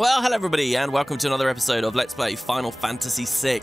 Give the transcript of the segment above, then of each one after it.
Well, hello everybody, and welcome to another episode of Let's Play Final Fantasy VI.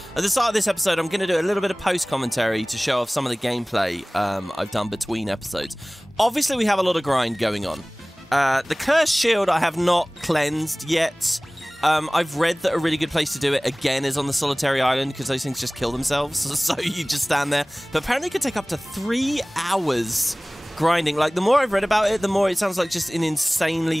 At the start of this episode, I'm going to do a little bit of post-commentary to show off some of the gameplay um, I've done between episodes. Obviously, we have a lot of grind going on. Uh, the Cursed Shield I have not cleansed yet. Um, I've read that a really good place to do it, again, is on the Solitary Island, because those things just kill themselves, so you just stand there. But apparently it could take up to three hours grinding. Like, the more I've read about it, the more it sounds like just an insanely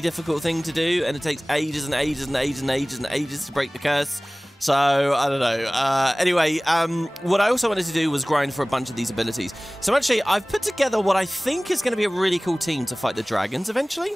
difficult thing to do, and it takes ages and ages and ages and ages and ages to break the curse. So, I don't know. Uh, anyway, um, what I also wanted to do was grind for a bunch of these abilities. So, actually, I've put together what I think is going to be a really cool team to fight the dragons eventually.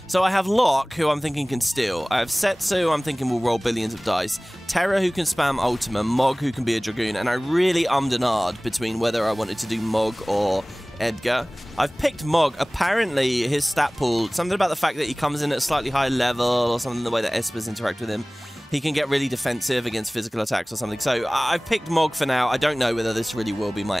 So I have Locke, who I'm thinking can steal. I have Setzer, who I'm thinking will roll billions of dice. Terra, who can spam Ultima. Mog, who can be a Dragoon. And I really ummed and between whether I wanted to do Mog or Edgar. I've picked Mog. Apparently, his stat pool, something about the fact that he comes in at a slightly higher level or something the way that Espers interact with him. He can get really defensive against physical attacks or something. So I've picked Mog for now. I don't know whether this really will be my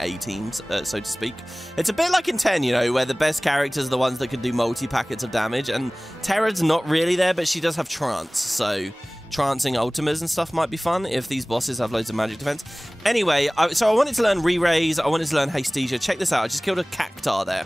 A teams, uh, so to speak. It's a bit like in 10, you know, where the best characters are the ones that can do multi-packets of damage. And Terra's not really there, but she does have Trance. So trancing ultimas and stuff might be fun if these bosses have loads of magic defense. Anyway, I, so I wanted to learn re-raise, I wanted to learn Hestesia. Check this out, I just killed a Cactuar there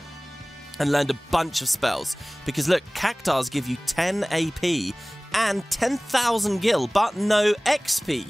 and learned a bunch of spells. Because look, Cactuars give you 10 AP and 10,000 gil, but no XP.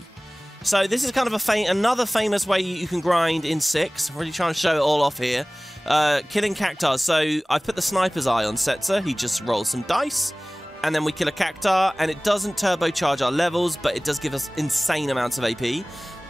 So this is kind of a fa another famous way you can grind in 6. I'm really trying to show it all off here. Uh, killing Cactuars. So I put the Sniper's Eye on Setzer. He just rolls some dice. And then we kill a Cactuar, and it doesn't turbocharge our levels, but it does give us insane amounts of AP.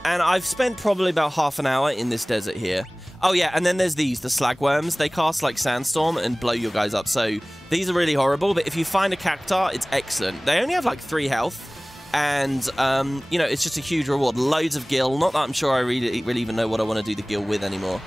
And I've spent probably about half an hour in this desert here. Oh yeah, and then there's these, the slagworms. They cast like sandstorm and blow your guys up. So these are really horrible, but if you find a cactuar, it's excellent. They only have like three health. And, um, you know, it's just a huge reward. Loads of gil. Not that I'm sure I really, really even know what I want to do the gil with anymore.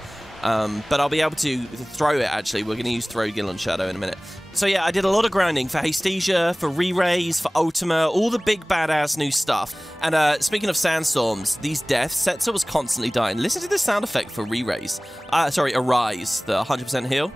Um, but I'll be able to throw it, actually. We're going to use Throw Gil on Shadow in a minute. So yeah, I did a lot of grinding for Hestesia, for Re-Raise, for Ultima, all the big badass new stuff. And uh, speaking of sandstorms, these deaths, Setzer was constantly dying. Listen to this sound effect for Re-Raise. Uh, sorry, Arise, the 100% heal.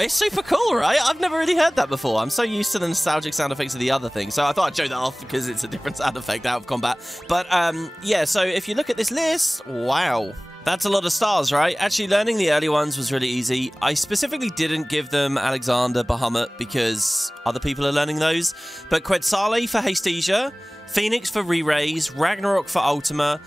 It's super cool, right? I've never really heard that before. I'm so used to the nostalgic sound effects of the other thing, so I thought I'd show that off because it's a different sound effect out of combat. But um, yeah, so if you look at this list, wow, that's a lot of stars, right? Actually, learning the early ones was really easy. I specifically didn't give them Alexander Bahamut because other people are learning those. But Quetzalli for Hestesia, Phoenix for Re-Raise, Ragnarok for Ultima,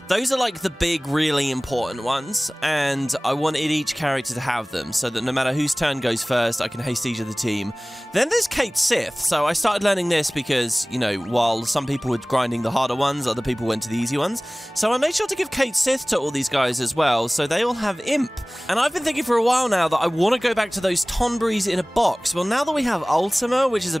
those are like the big, really important ones, and I wanted each character to have them so that no matter whose turn goes first, I can Hestesia the team. Then there's Cait Sith, so I started learning this because, you know, while some people were grinding the harder ones, other people went to the easy ones. So I made sure to give Cait Sith to all these guys as well, so they all have Imp. And I've been thinking for a while now that I want to go back to those Tonberries in a box. Well, now that we have Ultima, which is a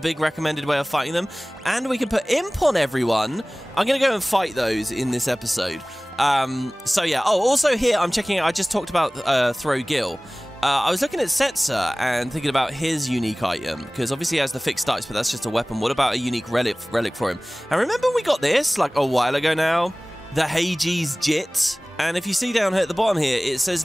big recommended way of fighting them, and we can put Imp on everyone, I'm going to go and fight those in this episode. Um, so yeah. Oh, also here I'm checking. I just talked about uh, throw Gil. Uh, I was looking at Setzer and thinking about his unique item because obviously he has the fixed dice, but that's just a weapon. What about a unique relic relic for him? And remember we got this like a while ago now, the Hades Jit. And if you see down here at the bottom here, it says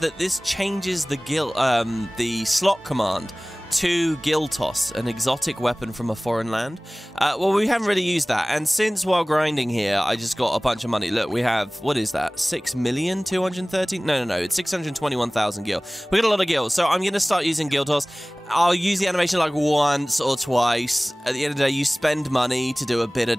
that this changes the Gil, um, the slot command to Gil Toss, an exotic weapon from a foreign land. Uh, well, we haven't really used that, and since while grinding here, I just got a bunch of money. Look, we have, what is that, 6,230? No, no, no, it's 621,000 gil. We got a lot of gil, so I'm going to start using Gil Toss. I'll use the animation like once or twice. At the end of the day, you spend money to do a bit of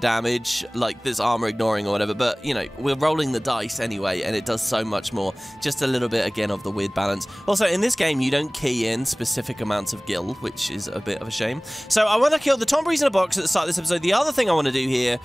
damage, like this armor ignoring or whatever, but, you know, we're rolling the dice anyway, and it does so much more. Just a little bit, again, of the weird balance. Also, in this game, you don't key in specific amounts of gil, which is a bit of a shame. So I want to kill the Tonberries in a box at the start of this episode. The other thing I want to do here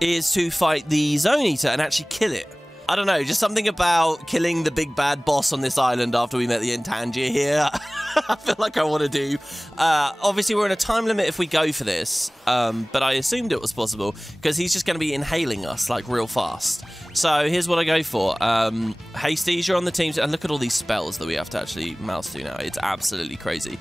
is to fight the Zone Eater and actually kill it. I don't know, just something about killing the big bad boss on this island after we met the Intangir here. I feel like I want to do. Uh, obviously, we're in a time limit if we go for this, um, but I assumed it was possible because he's just going to be inhaling us like real fast. So here's what I go for. Um, Hestesia on the team, and look at all these spells that we have to actually mouse through now. It's absolutely crazy.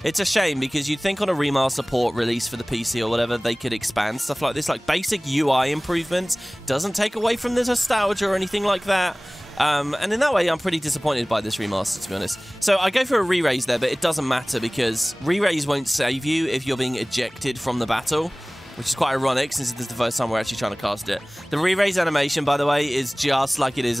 It's a shame because you'd think on a remaster support release for the PC or whatever, they could expand stuff like this. Like basic UI improvements doesn't take away from the nostalgia or anything like that. Um, and in that way, I'm pretty disappointed by this remaster, to be honest. So I go for a re-raise there, but it doesn't matter because re-raise won't save you if you're being ejected from the battle which is quite ironic since this is the first time we're actually trying to cast it. The re-raise animation, by the way, is just like it is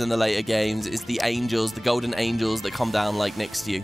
in the later games. It's the angels, the golden angels that come down like next to you.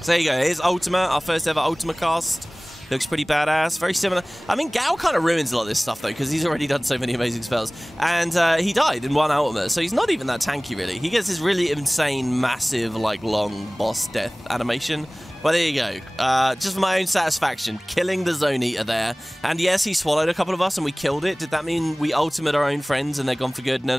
So there you go. Here's Ultima, our first ever Ultima cast. Looks pretty badass. Very similar. I mean, Gau kind of ruins a lot of this stuff, though, because he's already done so many amazing spells. And uh, he died in one Ultima, so he's not even that tanky, really. He gets this really insane, massive, like, long boss death animation. Well, there you go. Uh, just for my own satisfaction, killing the Zone Eater there. And yes, he swallowed a couple of us and we killed it. Did that mean we ultimate our own friends and they're gone for good? No,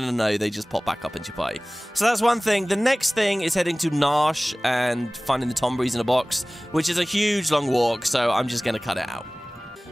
no, no. They just pop back up into play. So that's one thing. The next thing is heading to Narshe and finding the Tonberries in a box, which is a huge long walk, so I'm just going to cut it out.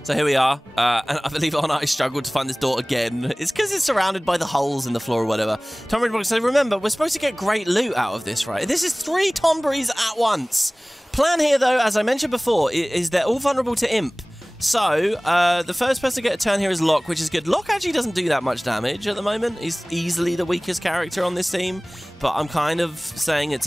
So here we are, uh, and I believe on I struggled to find this door again. It's because it's surrounded by the holes in the floor or whatever. Tonberry box. So remember, we're supposed to get great loot out of this, right? This is three Tonberries at once. Plan here, though, as I mentioned before, is they're all vulnerable to Imp. So, uh, the first person to get a turn here is Locke, which is good. Locke actually doesn't do that much damage at the moment. He's easily the weakest character on this team, but I'm kind of saying it's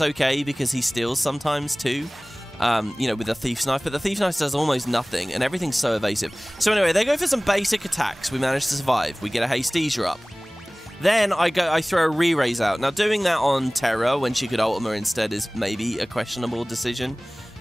okay because he steals sometimes too. Um, you know, with the Thief's Knife, but the Thief's Knife does almost nothing, and everything's so evasive. So anyway, they go for some basic attacks. We manage to survive. We get a Hastesia up. Then I go, I throw a re-raise out. Now, doing that on Terra when she could Ultima instead is maybe a questionable decision.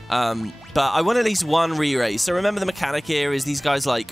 Um, but I want at least one re-raise. So remember the mechanic here is these guys, like,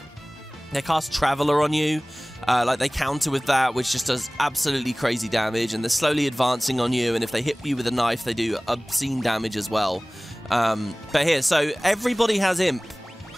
they cast Traveler on you. Uh, like, they counter with that, which just does absolutely crazy damage. And they're slowly advancing on you. And if they hit you with a knife, they do obscene damage as well. Um, but here, so everybody has Imp.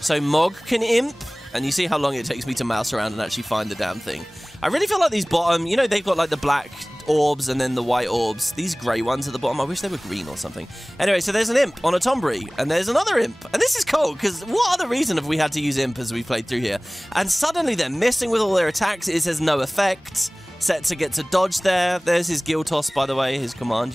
So Mog can Imp. And you see how long it takes me to mouse around and actually find the damn thing. I really feel like these bottom, you know, they've got like the black orbs and then the white orbs. These grey ones at the bottom, I wish they were green or something. Anyway, so there's an imp on a Tonberry, and there's another imp. And this is cool, because what other reason have we had to use imp as we played through here? And suddenly they're missing with all their attacks. It says no effect. Setzer gets a dodge there. There's his Gil Toss, by the way, his command,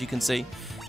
you can see.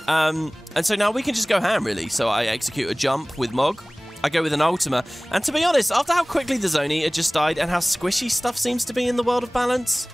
Um, and so now we can just go ham, really. So I execute a jump with Mog. I go with an Ultima. And to be honest, after how quickly the Zone Eater just died and how squishy stuff seems to be in the world of balance,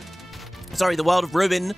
sorry, the world of Ruin,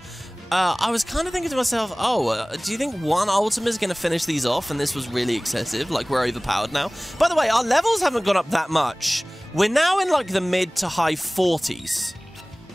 uh, I was kind of thinking to myself, oh, uh, do you think one Ultima is going to finish these off and this was really excessive? Like, we're overpowered now. By the way, our levels haven't gone up that much. We're now in, like, the mid to high 40s.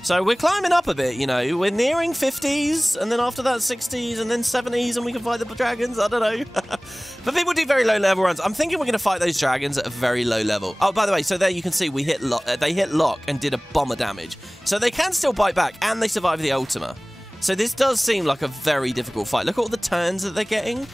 So we're climbing up a bit, you know. We're nearing 50s, and then after that 60s, and then 70s, and we can fight the dragons. I don't know. but people do very low level runs. I'm thinking we're going to fight those dragons at a very low level. Oh, by the way, so there you can see we hit uh, they hit Locke and did a bomber damage. So they can still bite back, and they survive the Ultima. So this does seem like a very difficult fight. Look at all the turns that they're getting.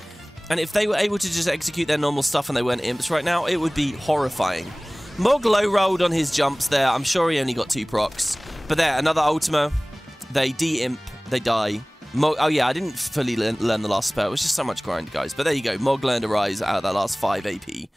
And if they were able to just execute their normal stuff and they weren't imps right now, it would be horrifying. Mog low rolled on his jumps there. I'm sure he only got two procs. But there, another Ultima. They de-imp, they die. Mo oh yeah, I didn't fully learn, learn, the last spell. It was just so much grind, guys. But there you go. Mog learned a rise out of that last 5 AP.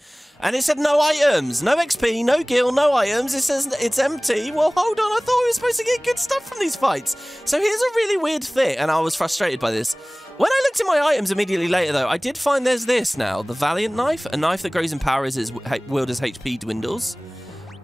And it said no items, no XP, no gil, no items. It says it's empty. Well, hold on. I thought we were supposed to get good stuff from these fights. So here's a really weird fit, and I was frustrated by this. When I looked at my items immediately later, though, I did find there's this now. The Valiant Knife, a knife that grows in power as its wielder's HP dwindles.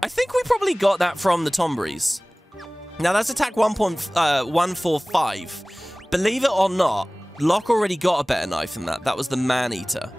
I think we probably got that from the Tonberries. Now, that's attack 1.145. Uh, Believe it or not, Locke already got a better knife than that. That was the Man-Eater.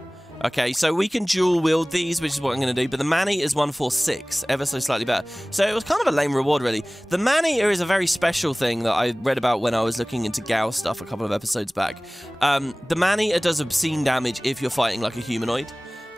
Okay, so we can dual wield these, which is what I'm going to do, but the Man-Eater is 146, ever so slightly better. So it was kind of a lame reward, really. The Man-Eater is a very special thing that I read about when I was looking into Gau stuff a couple of episodes back. Um, the Man-Eater does obscene damage if you're fighting like a humanoid.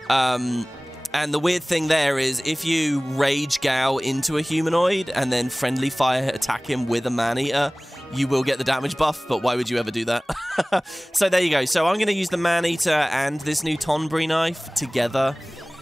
Um, and the weird thing there is if you rage Gau into a humanoid and then friendly fire attack him with a man-eater, you will get the damage buff, but why would you ever do that? so there you go. So I'm going to use the man-eater and this new Tonberry knife together.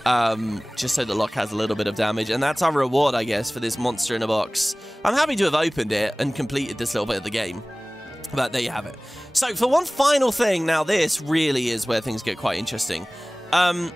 Um, just so the Locke has a little bit of damage. And that's our reward, I guess, for this monster in a box. I'm happy to have opened it and completed this little bit of the game. But there you have it. So for one final thing, now this really is where things get quite interesting. Um,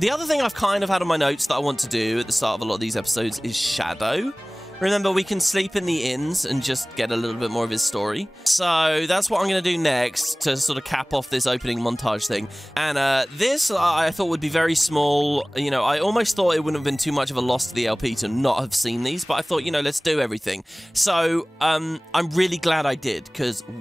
the other thing I've kind of had on my notes that I want to do at the start of a lot of these episodes is Shadow. Remember, we can sleep in the inns and just get a little bit more of his story. So that's what I'm going to do next to sort of cap off this opening montage thing. And uh, this I thought would be very small. You know, I almost thought it wouldn't have been too much of a loss to the LP to not have seen these, but I thought, you know, let's do everything. So um, I'm really glad I did because,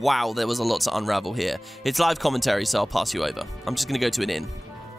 wow, there was a lot to unravel here. It's live commentary, so I'll pass you over. I'm just going to go to an inn.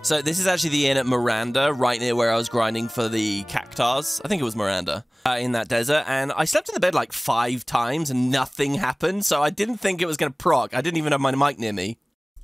So this is actually the inn at Maranda, right near where I was grinding for the cactuars. I think it was Maranda uh, in that desert. And I slept in the bed like five times and nothing happened. So I didn't think it was going to proc. I didn't even have my mic near me.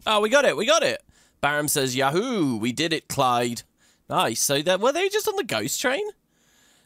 Oh, we got it. We got it. Baram says, Yahoo! We did it, Clyde. Nice. So that, were they just on the ghost train?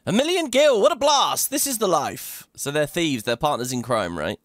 A million gil. What a blast. This is the life. So they're thieves. They're partners in crime, right?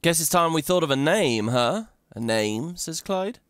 Guess it's time we thought of a name, huh? A name, says Clyde.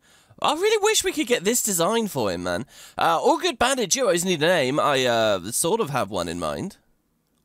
I really wish we could get this design for him, man. Uh, all good bandit duos need a name. I uh, sort of have one in mind.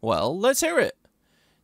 Well, let's hear it.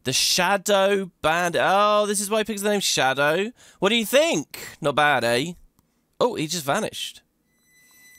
The Shadow Bandit. Oh, this is why he picks the name Shadow. What do you think? Not bad, eh? Oh, he just vanished.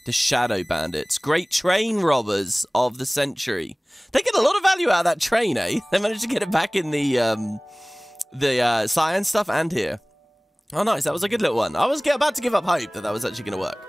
The Shadow Bandits. Great train robbers of the century. They get a lot of value out of that train, eh? They managed to get it back in the, um, the uh, Cyan stuff and here. Oh, nice. That was a good little one. I was about to give up hope that that was actually going to work.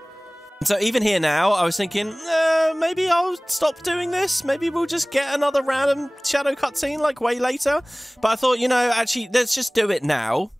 So even here now, I was thinking, eh, maybe I'll stop doing this. Maybe we'll just get another random shadow cutscene like way later. But I thought, you know, actually, let's just do it now.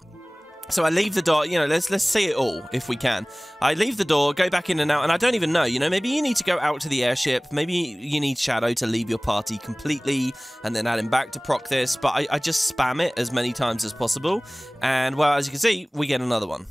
So I leave the door, you know, let's let's see it all if we can. I leave the door, go back in and out, and I don't even know, you know, maybe you need to go out to the airship, maybe you need Shadow to leave your party completely and then add him back to proc this, but I, I just spam it as many times as possible. And well, as you can see, we get another one.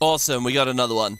Awesome, we got another one.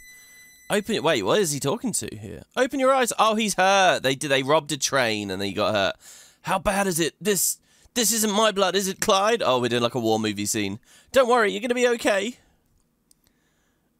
Open it. Wait, what is he talking to here? Open your eyes. Oh, he's hurt. They did. They robbed a train and he got hurt. How bad is it? This this isn't my blood, is it, Clyde? Oh, we're doing like a war movie scene. Don't worry, you're to be okay.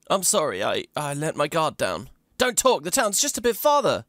I'm sorry, I, I let my guard down. Don't talk, the town's just a bit farther.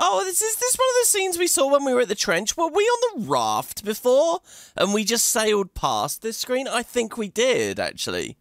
Oh, this is this one of the scenes we saw when we were at the trench? Were we on the raft before? And we just sailed past this screen? I think we did, actually.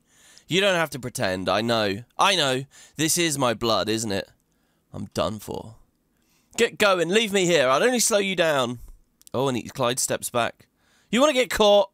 You don't have to pretend, I know. I know. This is my blood, isn't it? I'm done for. Get going, leave me here, I'll only slow you down. Oh, and he, Clyde steps back. You want to get caught?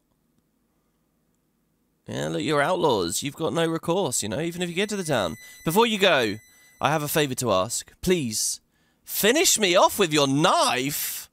Yeah, look, you're outlaws. You've got no recourse, you know, even if you get to the town. Before you go, I have a favour to ask. Please, finish me off with your knife?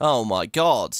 Oh my god.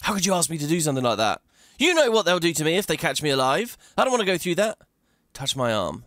How could you ask me to do something like that? You know what they'll do to me if they catch me alive. I don't want to go through that. Touch my arm.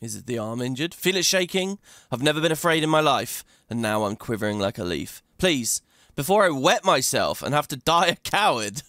Is it the arm injured? Feel it shaking? I've never been afraid in my life, and now I'm quivering like a leaf. Please, before I wet myself and have to die a coward,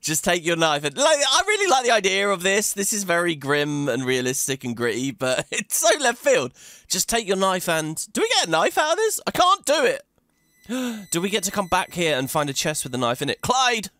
just take your knife and like I really like the idea of this. This is very grim and realistic and gritty, but it's so left field. Just take your knife and do we get a knife out of this? I can't do it. do we get to come back here and find a chest with a knife in it? Clyde!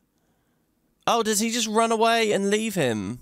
Oh, does he just run away and leave him?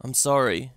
I'm sorry.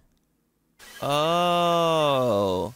Oh.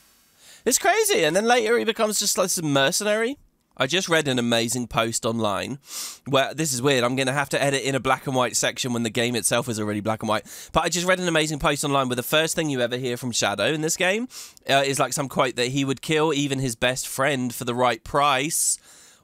It's crazy. And then later he becomes just like some mercenary. I just read an amazing post online where this is weird. I'm going to have to edit in a black and white section when the game itself is already black and white. But I just read an amazing post online where the first thing you ever hear from Shadow in this game uh, is like some quote that he would kill even his best friend for the right price.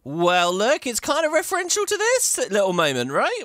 Well, look, it's kind of referential to this little moment, right?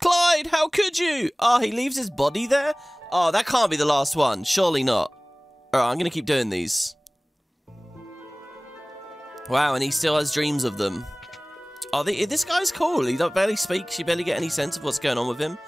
Clyde, how could you? Oh, he leaves his body there? Oh, that can't be the last one. Surely not. All right, I'm going to keep doing these. Wow, and he still has dreams of them. Oh, the, this guy's cool. He barely speaks. You barely get any sense of what's going on with him.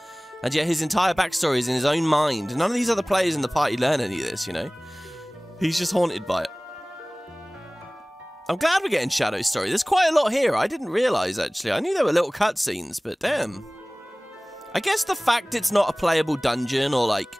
And yet his entire backstory is in his own mind. None of these other players in the party learn any of this, you know? He's just haunted by it. I'm glad we're getting Shadow's story. There's quite a lot here. I didn't realise, actually. I knew there were little cutscenes, but damn. I guess the fact it's not a playable dungeon or, like,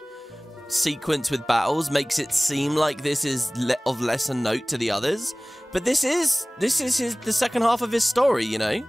sequence with battles makes it seem like this is le of lesser note to the others. But this is this is his the second half of his story, you know.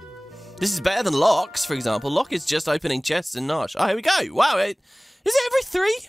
This is better than Locke's, for example. Locke is just opening chests in Narshe. Oh, here we go. Wow, it, is it every three?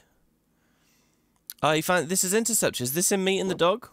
Oh, you found this is Interceptor. Is this him meeting the dog?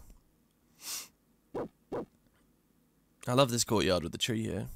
I love this courtyard with the tree here.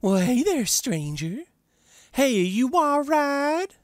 Well, hey there, stranger. Hey, are you alright?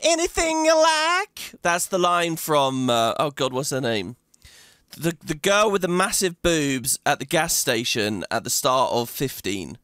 Anything you like? That's the line from, uh, oh god, what's her name? The the girl with the massive boobs at the gas station at the start of 15.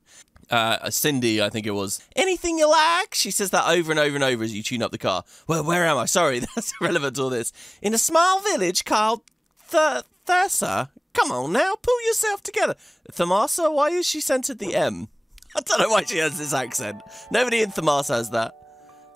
Uh, Cindy, I think it was. Anything you like? She says that over and over and over as you tune up the car. Well, where am I? Sorry, that's irrelevant to all this. In a small village called Th- Thursa. Come on now, pull yourself together. Thamasa, why is she centered the M? I don't know why she has this accent. Nobody in Thamasa has that.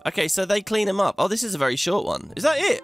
Okay, so they clean him up. Oh, this is a very short one. Is that it?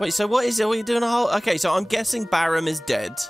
Wait, so what is it? Are doing a whole... Okay, so I'm guessing Baram is dead.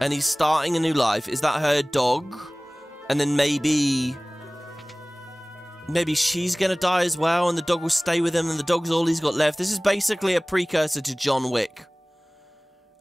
And he's starting a new life. Is that her dog? And then maybe... Maybe she's going to die as well, and the dog will stay with him, and the dog's all he's got left. This is basically a precursor to John Wick.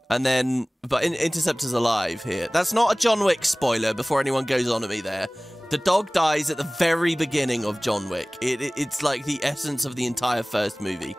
And then... But Interceptor's alive here. That's not a John Wick spoiler before anyone goes on at me there. The dog dies at the very beginning of John Wick. It, it, it's like the essence of the entire first movie.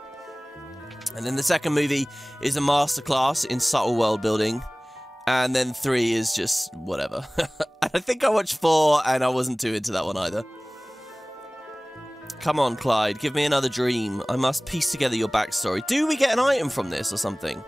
And then the second movie is a masterclass in subtle world building. And then three is just whatever. I think I watched four and I wasn't too into that one either. Come on, Clyde, give me another dream. I must piece together your backstory. Do we get an item from this or something?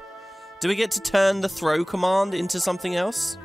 Do we get to turn the throw command into something else?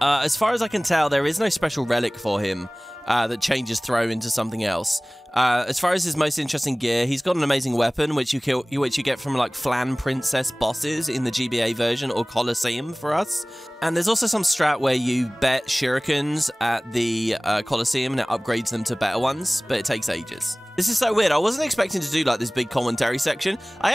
Uh, as far as I can tell, there is no special relic for him uh, that changes throw into something else. Uh, as far as his most interesting gear, he's got an amazing weapon, which you kill, which you get from like Flan Princess bosses in the GBA version or Colosseum for us. And there's also some strat where you bet shurikens at the uh, Colosseum and it upgrades them to better ones, but it takes ages. This is so weird. I wasn't expecting to do like this big commentary section. I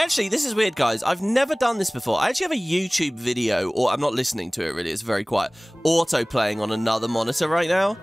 actually, this is weird, guys. I've never done this before. I actually have a YouTube video, or I'm not listening to it really. It's very quiet. Auto playing on another monitor right now.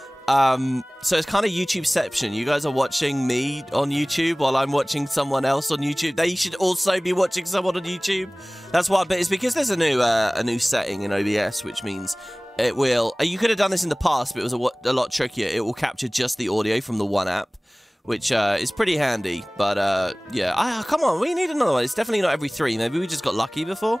Um, so it's kind of YouTubeception. You guys are watching me on YouTube while I'm watching someone else on YouTube. They should also be watching someone on YouTube. That's why, but it's because there's a new uh, a new setting in OBS, which means it will. Uh, you could have done this in the past, but it was a, a lot trickier. It will capture just the audio from the one app, which uh, is pretty handy. But uh, yeah, ah, come on, we need another one. It's definitely not every three. Maybe we just got lucky before.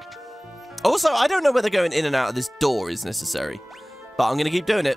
Also, I don't know whether going in and out of this door is necessary, but I'm going to keep doing it.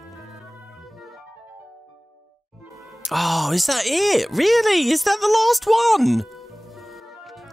Oh, is that it? Really? Is that the last one?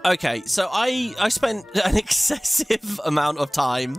Okay, so I, I spent an excessive amount of time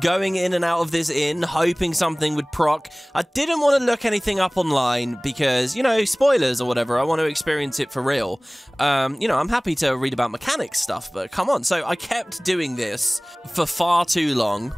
going in and out of this inn, hoping something would proc. I didn't want to look anything up online because, you know, spoilers or whatever. I want to experience it for real. Um, you know, I'm happy to read about mechanics stuff, but come on. So I kept doing this for far too long.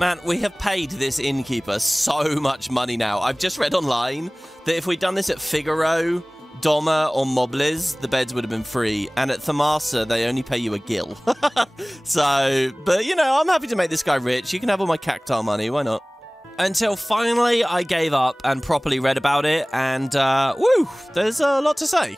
Man, we have paid this innkeeper so much money now. I've just read online that if we'd done this at Figaro, Doma, or Mobliz, the beds would have been free. And at Thamasa, they only pay you a gil. so, but you know, I'm happy to make this guy rich. You can have all my cacti money, why not? Until finally I gave up and properly read about it, and uh, woo, there's a lot to say.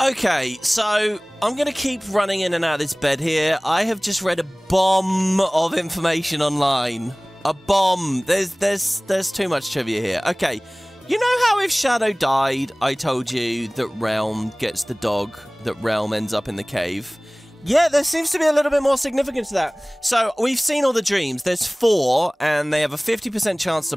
Okay, so I'm going to keep running in and out of this bed here. I have just read a bomb of information online. A bomb. There's there's there's too much trivia here. Okay. You know how if Shadow died, I told you that Relm gets the dog, that Relm ends up in the cave? Yeah, there seems to be a little bit more significance to that. So, we've seen all the dreams. There's four, and they have a 50% chance to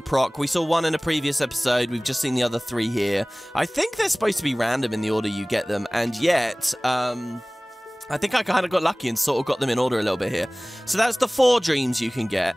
proc. We saw one in a previous episode. We've just seen the other three here. I think they're supposed to be random in the order you get them, and yet, um... I think I kind of got lucky and sort of got them in order a little bit here. So that's the four dreams you can get.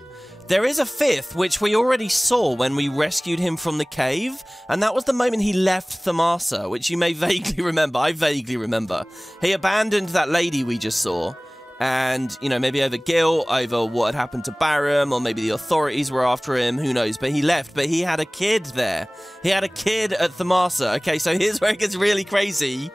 There is a fifth, which we already saw when we rescued him from the cave, and that was the moment he left Thamasa, which you may vaguely remember. I vaguely remember. He abandoned that lady we just saw, and, you know, maybe over guilt, over what had happened to Baram, or maybe the authorities were after him, who knows, but he left, but he had a kid there. He had a kid at Thamasa. Okay, so here's where it gets really crazy.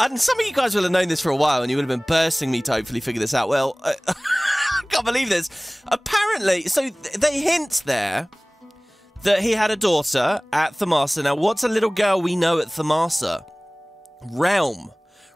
And some of you guys will have known this for a while, and you would have been bursting me to hopefully figure this out. Well, uh, I can't believe this. Apparently, so they hint there that he had a daughter at Thamasa. Now, what's a little girl we know at Thamasa? Relm.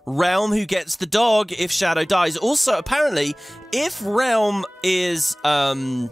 Relm who gets the dog if Shadow dies. Also, apparently, if Relm is um,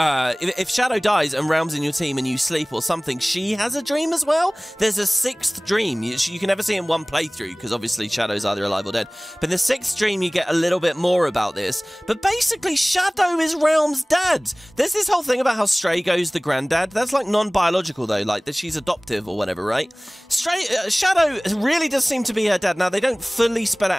uh, if, if, Shadow dies and Relm's in your team and you sleep or something, she has a dream as well. There's a sixth dream. You, you can never see in one playthrough because obviously Shadow's either alive or dead. But in the sixth dream, you get a little bit more about this. But basically, Shadow is Relm's dad. There's this whole thing about how Strago's the granddad. That's like non-biological though, like that she's adoptive or whatever, right? Stray, uh, Shadow really does seem to be her dad. Now, they don't fully spell it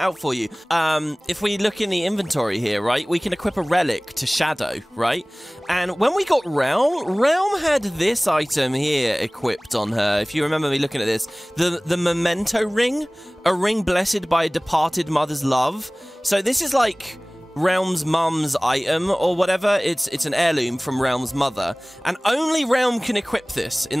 out for you. Um, if we look in the inventory here, right, we can equip a relic to Shadow, right? And when we got Relm, Relm had this item here equipped on her. If you remember me looking at this, the, the Memento Ring, a ring blessed by a departed mother's love. So this is like Relm's mum's item or whatever. It's it's an heirloom from Relm's mother, and only Relm can equip this in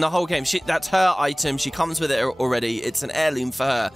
the whole game. She, that's her item. She comes with it already. It's an heirloom for her.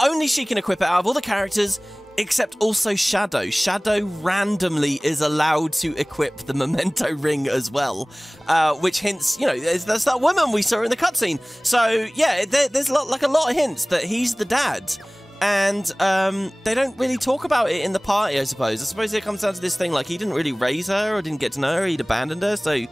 Only she can equip it out of all the characters except also Shadow. Shadow randomly is allowed to equip the Memento Ring as well, uh, which hints, you know, that's that woman we saw in the cutscene. So yeah, there, there's like a lot of hints that he's the dad. And um, they don't really talk about it in the party, I suppose. I suppose it comes down to this thing like he didn't really raise her or didn't get to know her, he'd abandoned her, so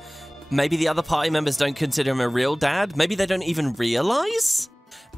maybe the other party members don't consider him a real dad. Maybe they don't even realize?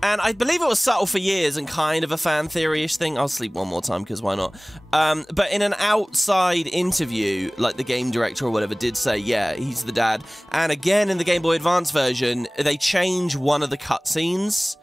And I believe it was subtle for years and kind of a fan theory-ish thing. I'll sleep one more time because why not? Um, but in an outside interview, like the game director or whatever did say, yeah, he's the dad. And again, in the Game Boy Advance version, they change one of the cutscenes.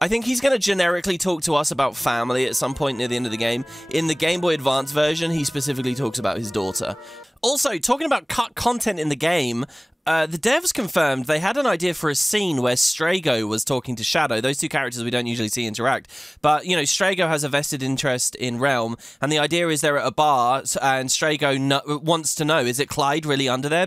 I think he's going to generically talk to us about family at some point near the end of the game. In the Game Boy Advance version, he specifically talks about his daughter. Also, talking about cut content in the game, uh, the devs confirmed they had an idea for a scene where Strago was talking to Shadow. Those two characters we don't usually see interact. But, you know, Strago has a vested interest in Relm, and the idea is they're at a bar, and Strago no wants to know, is it Clyde really under there?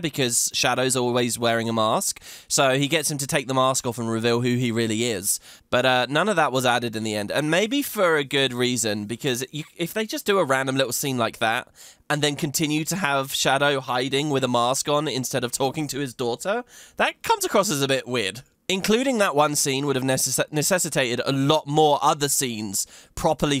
Because Shadow's always wearing a mask. So he gets him to take the mask off and reveal who he really is. But uh, none of that was added in the end. And maybe for a good reason, because you, if they just do a random little scene like that, and then continue to have Shadow hiding with a mask on instead of talking to his daughter, that comes across as a bit weird. Including that one scene would have necess necessitated a lot more other scenes properly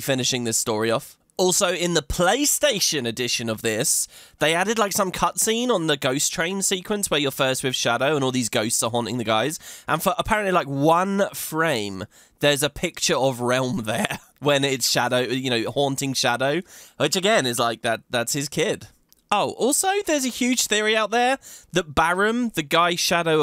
finishing this story off. Also, in the PlayStation edition of this, they added like some cutscene on the ghost train sequence where you're first with Shadow and all these ghosts are haunting the guys. And for apparently like one frame, there's a picture of Relm there when it's Shadow, you know, haunting Shadow, which again is like that. That's his kid. Oh, also, there's a huge theory out there that Baram, the guy Shadow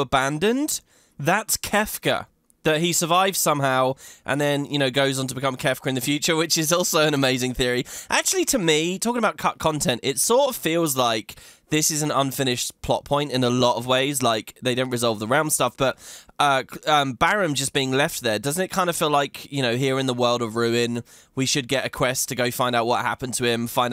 abandoned, that's Kefka that he survives somehow and then, you know, goes on to become Kefka in the future, which is also an amazing theory. Actually, to me, talking about cut content, it sort of feels like this is an unfinished plot point in a lot of ways. Like, they don't resolve the Relm stuff, but uh, um, Baram just being left there, doesn't it kind of feel like, you know, here in the world of Ruin, we should get a quest to go find out what happened to him, find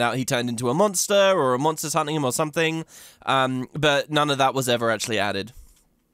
out he turned into a monster or a monster's hunting him or something. Um, but none of that was ever actually added.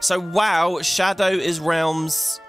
So, wow, Shadow is Relm's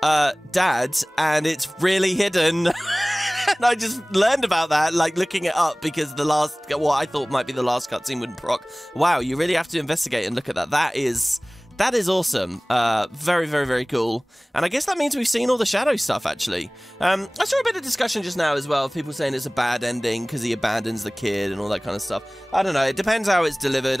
uh, dad, and it's really hidden. and I just learned about that, like looking it up because the last, what I thought might be the last cutscene wouldn't proc. Wow, you really have to investigate and look at that. That is that is awesome. Uh, very, very, very cool. And I guess that means we've seen all the Shadow stuff, actually. Um, I saw a bit of discussion just now as well. of People saying it's a bad ending because he abandons the kid and all that kind of stuff. I don't know. It depends how it's delivered.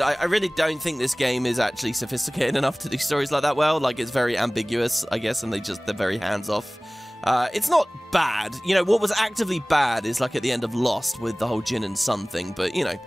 I, I really don't think this game is actually sophisticated enough to do stories like that well. Like, it's very ambiguous, I guess, and they just, they're very hands-off. Uh, it's not bad. You know, what was actively bad is like at the end of Lost with the whole Jin and Sun thing, but, you know,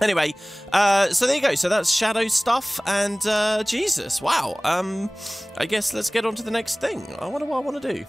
Anyway, uh, so there you go. So that's Shadow stuff, and uh, Jesus, wow. Um, I guess let's get on to the next thing. I wonder what I want to do.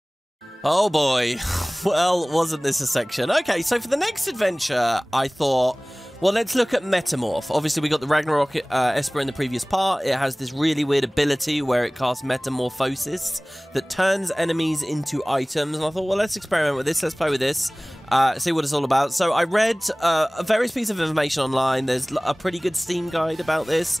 Oh boy. Well, wasn't this a section? Okay, so for the next adventure, I thought well, let's look at Metamorph. Obviously, we got the Ragnarok uh, Esper in the previous part. It has this really weird ability where it casts Metamorphosis that turns enemies into items. And I thought, well, let's experiment with this. Let's play with this, uh, see what it's all about. So I read uh, various piece of information online. There's a pretty good Steam guide about this,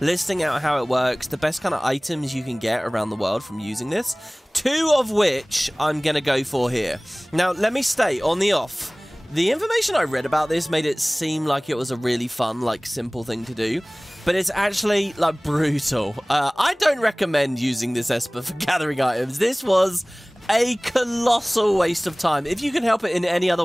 listing out how it works, the best kind of items you can get around the world from using this. Two of which I'm going to go for here. Now, let me state on the off The information I read about this made it seem like it was a really fun, like, simple thing to do. But it's actually, like, brutal. Uh, I don't recommend using this Esper for gathering items. This was a colossal waste of time. If you can help it in any other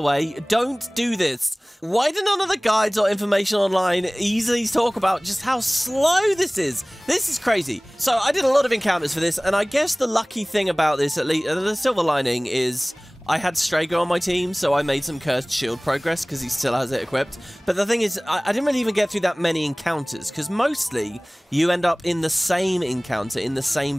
way, don't do this. Why do none of the guides or information online easily talk about just how slow this is? This is crazy. So I did a lot of encounters for this, and I guess the lucky thing about this, at least, uh, the silver lining is... I had Strago on my team, so I made some Cursed Shield progress because he still has it equipped. But the thing is, I, I didn't really even get through that many encounters because mostly you end up in the same encounter, in the same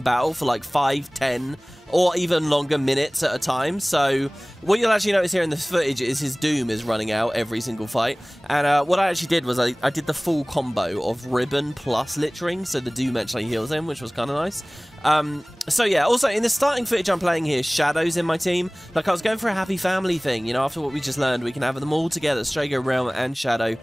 battle for like 5, 10, or even longer minutes at a time. So what you'll actually notice here in this footage is his Doom is running out every single fight. And uh, what I actually did was I, I did the full combo of Ribbon plus Lich so the Doom actually heals him, which was kind of nice. Um, so yeah, also in the starting footage I'm playing here, Shadow's in my team. Like I was going for a happy family thing, you know, after what we just learned, we can have them all together, Strago, Relm, and Shadow.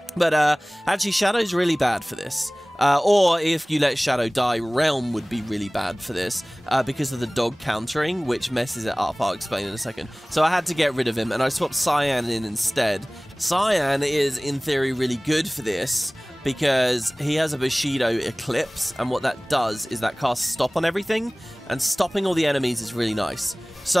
But uh, actually, Shadow's really bad for this. Uh, or if you let Shadow die, Relm would be really bad for this uh, because of the dog countering, which messes it up. I'll explain in a second. So I had to get rid of him, and I swapped Cyan in instead. Cyan is, in theory, really good for this because he has a Bushido Eclipse, and what that does is that casts Stop on everything, and stopping all the enemies is really nice. So,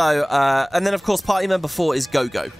uh, and then of course, party member 4 is Gogo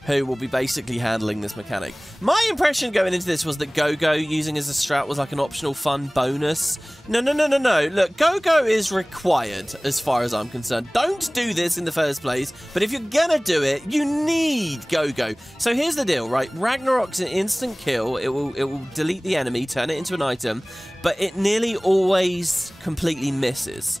who will be basically handling this mechanic. My impression going into this was that Go-Go using as a strat was like an optional fun bonus. No, no, no, no, no. Look, Go-Go is required as far as I'm concerned. Don't do this in the first place, but if you're gonna do it, you need Go-Go. So here's the deal, right? Ragnarok's an instant kill. It will, it will delete the enemy, turn it into an item, but it nearly always completely misses.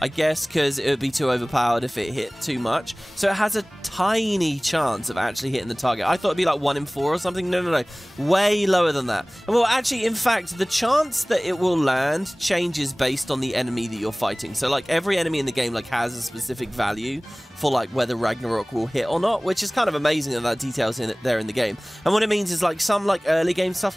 I guess because it would be too overpowered if it hit too much. So it has a tiny chance of actually hitting the target. I thought it'd be like 1 in 4 or something. No, no, no. Way lower than that. well, actually, in fact, the chance that it will land changes based on the enemy that you're fighting. So, like, every enemy in the game, like, has a specific value for, like, whether Ragnarok will hit or not, which is kind of amazing that that detail's in it there in the game. And what it means is, like, some, like, early game stuff,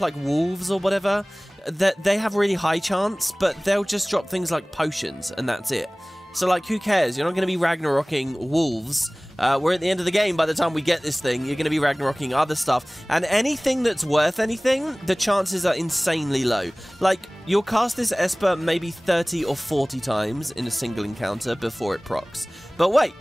like Wolves or whatever, that they have really high chance, but they'll just drop things like potions, and that's it. So, like, who cares? You're not going to be Ragnaroking wolves. Uh, we're at the end of the game by the time we get this thing. You're going to be Ragnaroking other stuff. And anything that's worth anything, the chances are insanely low. Like, you'll cast this Esper maybe 30 or 40 times in a single encounter before it procs. But wait,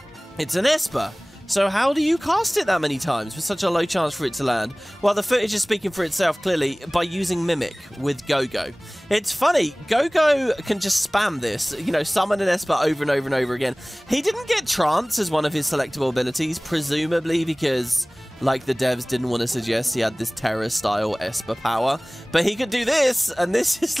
it's an Esper. So how do you cast it that many times with such a low chance for it to land? Well, the footage is speaking for itself clearly by using Mimic with Gogo. It's funny, Gogo can just spam this, you know, summon an Esper over and over and over again. He didn't get Trance as one of his selectable abilities, presumably because like the devs didn't want to suggest he had this Terra-style Esper power. But he could do this, and this is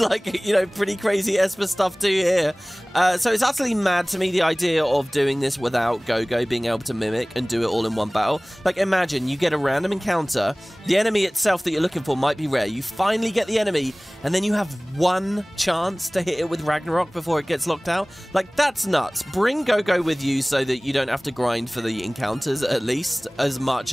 like, you know, pretty crazy Esper stuff too here. Uh, so it's utterly mad to me the idea of doing this without Gogo being able to mimic and do it all in one battle. Like imagine you get a random encounter, the enemy itself that you're looking for might be rare, you finally get the enemy, and then you have one chance to hit it with Ragnarok before it gets locked out. Like that's nuts. Bring Gogo with you so that you don't have to grind for the encounters at least as much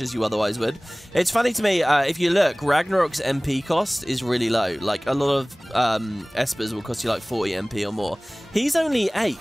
as you otherwise would. It's funny to me, uh, if you look, Ragnarok's MP cost is really low. Like a lot of um, Espers will cost you like 40 MP or more. He's only 8.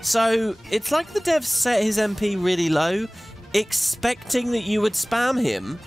So it's like the devs set his MP really low, expecting that you would spam him,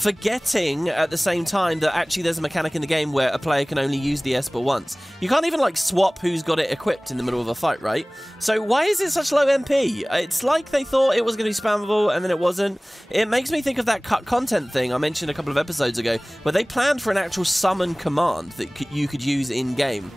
forgetting at the same time that actually there's a mechanic in the game where a player can only use the Esper once. You can't even like swap who's got it equipped in the middle of a fight, right? So why is it such low MP? It's like they thought it was going to be spammable and then it wasn't. It makes me think of that cut content thing I mentioned a couple of episodes ago where they planned for an actual summon command that you could use in game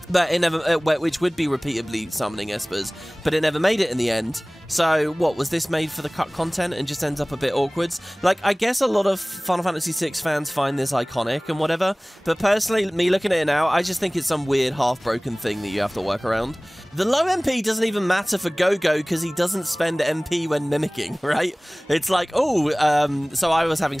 but it never, uh, which would be repeatedly summoning Espers, but it never made it in the end. So, what was this made for the cut content and just ends up a bit awkward? Like, I guess a lot of Final Fantasy VI fans find this iconic and whatever, but personally, me looking at it now, I just think it's some weird half-broken thing that you have to work around. The low MP doesn't even matter for Gogo because he doesn't spend MP when mimicking, right? It's like, oh, um, so I was having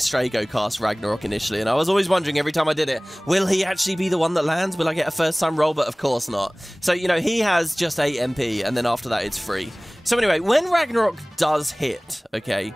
Strago cast Ragnarok initially, and I was always wondering every time I did it, will he actually be the one that lands? Will I get a first-time roll? But of course not. So, you know, he has just 8 MP, and then after that, it's free. So anyway, when Ragnarok does hit, okay,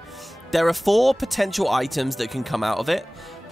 there are four potential items that can come out of it.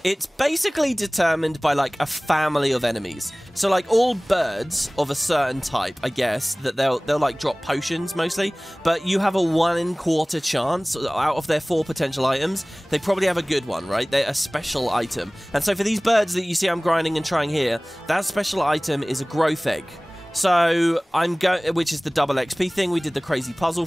It's basically determined by like a family of enemies. So like all birds of a certain type, I guess, that they'll they'll like drop potions mostly, but you have a one in quarter chance out of their four potential items, they probably have a good one, right? They're a special item. And so for these birds that you see I'm grinding and trying here, that special item is a growth egg. So I'm going, which is the double XP thing we did the crazy puzzle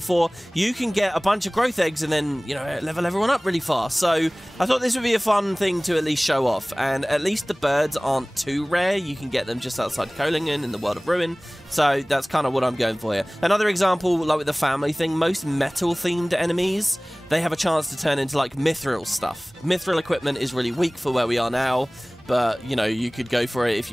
for. You can get a bunch of growth eggs and then, you know, level everyone up really fast. So I thought this would be a fun thing to at least show off. And at least the birds aren't too rare. You can get them just outside Kohlingen in the World of Ruin. So that's kind of what I'm going for here. Another example, like with the family thing, most metal-themed enemies, they have a chance to turn into like mithril stuff. Mithril equipment is really weak for where we are now but you know you could go for it if,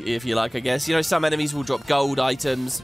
if you like I guess. You know some enemies will drop gold items.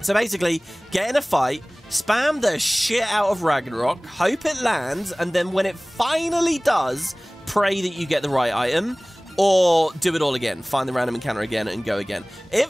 So basically get in a fight spam the shit out of Ragnarok hope it lands and then when it finally does pray that you get the right item or do it all again. Find the random encounter again and go again.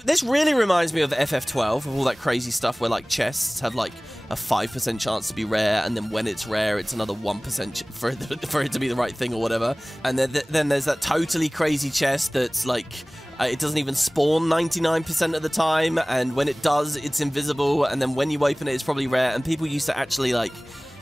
This really reminds me of FF12, of all that crazy stuff where like chests have like a 5% chance to be rare, and then when it's rare, it's another 1% for it, for it to be the right thing or whatever. And then, then there's that totally crazy chest that's like uh, it doesn't even spawn 99% of the time, and when it does, it's invisible, and then when you open it, it's probably rare, and people used to actually, like,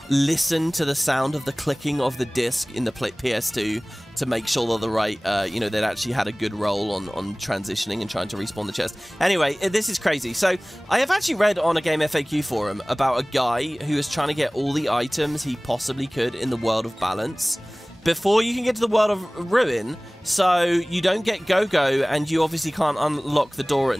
listen to the sound of the clicking of the disc in the PS2 to make sure they're the right, uh, you know, they'd actually had a good role on, on transitioning and trying to respawn the chest. Anyway, this is crazy. So, I have actually read on a Game FAQ forum about a guy who is trying to get all the items he possibly could in the World of Balance before you can get to the World of Ruin, so you don't get Go-Go, and you obviously can't unlock the door at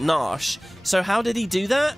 Narshe. So how did he do that?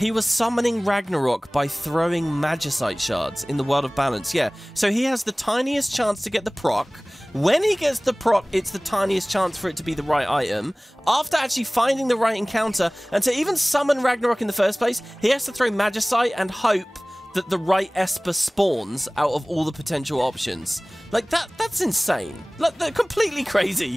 He was summoning Ragnarok by throwing Magicite shards in the World of Balance. Yeah, so he has the tiniest chance to get the proc. When he gets the proc, it's the tiniest chance for it to be the right item. After actually finding the right encounter, and to even summon Ragnarok in the first place, he has to throw Magicite and hope that the right Esper spawns out of all the potential options. Like that that's insane. Like they're completely crazy.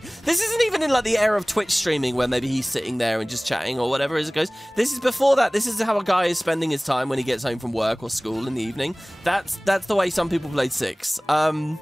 This isn't even in like the era of Twitch streaming where maybe he's sitting there and just chatting or whatever as it goes. This is before that. This is how a guy is spending his time when he gets home from work or school in the evening. That's that's the way some people played six. Um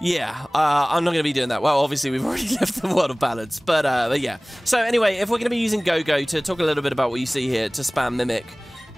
yeah, uh, I'm not going to be doing that. Well, obviously, we've already left the world of balance, but, uh, but yeah. So anyway, if we're going to be using GoGo to talk a little bit about what you see here, to spam Mimic,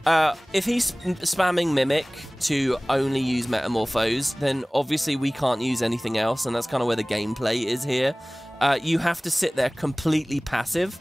uh, if he's spamming Mimic to only use Metamorphose, then obviously we can't use anything else, and that's kind of where the gameplay is here. Uh, you have to sit there completely passive,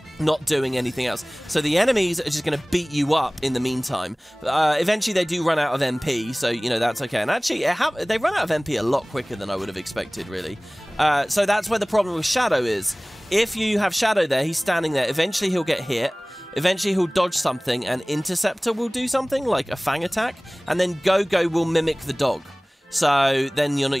not doing anything else. So the enemies are just going to beat you up in the meantime. Uh, eventually, they do run out of MP, so, you know, that's okay. And actually, they run out of MP a lot quicker than I would have expected, really. Uh, so that's where the problem with Shadow is. If you have Shadow there, he's standing there. Eventually, he'll get hit. Eventually he'll dodge something and Interceptor will do something, like a Fang attack, and then Go-Go will mimic the dog. So then you're not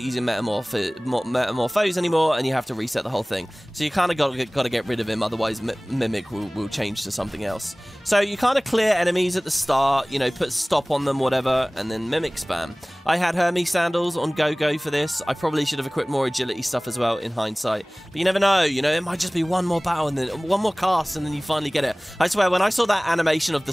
using Metamorph Metamorphose anymore, and you have to reset the whole thing. So you kind of got got to get rid of him, otherwise Mimic will, will change to something else. So you kind of clear enemies at the start, you know, put stop on them, whatever, and then Mimic spam. I had Hermes Sandals on Go-Go for this. I probably should have equipped more agility stuff as well in hindsight. But you never know, you know, it might just be one more battle and then one more cast and then you finally get it. I swear, when I saw that animation of the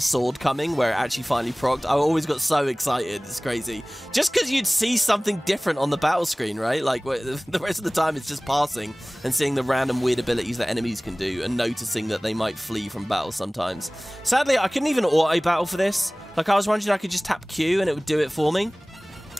sword coming where it actually finally procced, I always got so excited. It's crazy. Just because you'd see something different on the battle screen, right? Like the rest of the time it's just passing and seeing the random weird abilities that enemies can do and noticing that they might flee from battle sometimes. Sadly, I couldn't even auto battle for this. Like I was wondering I could just tap Q and it would do it for me.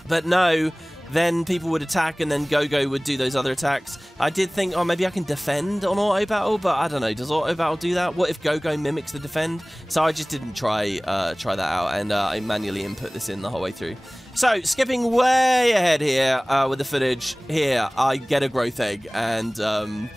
But no, then people would attack and then Go-Go would do those other attacks. I did think, oh, maybe I can defend on auto battle, but I don't know. Does auto battle do that? What if Go-Go mimics the defend? So I just didn't try uh, try that out, and uh, I manually input this in the whole way through. So, skipping way ahead here uh, with the footage, here I get a growth egg, and um,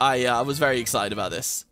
I uh, was very excited about this.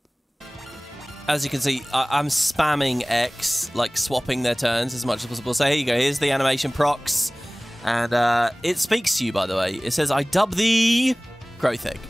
As you can see, I am spamming X, like swapping their turns as much as possible. So here you go, here's the animation procs, and uh, it speaks to you, by the way. It says, I dub the growth egg.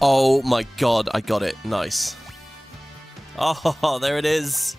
Oh my god, I got it. Nice. Oh, there it is.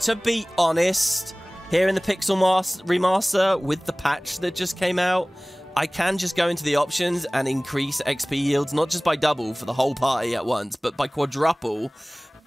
To be honest, here in the Pixel Master Remaster, with the patch that just came out, I can just go into the options and increase XP yields, not just by double for the whole party at once, but by quadruple.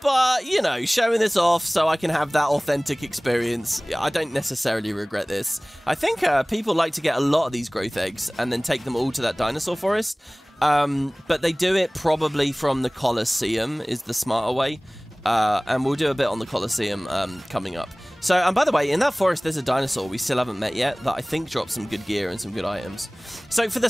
But, you know, showing this off so I can have that authentic experience, I don't necessarily regret this. I think uh, people like to get a lot of these growth eggs and then take them all to that dinosaur forest. Um, but they do it probably from the Colosseum is the smarter way. Uh, and we'll do a bit on the Colosseum um, coming up. So, and by the way, in that forest, there's a dinosaur we still haven't met yet that I think drops some good gear and some good items. So, for the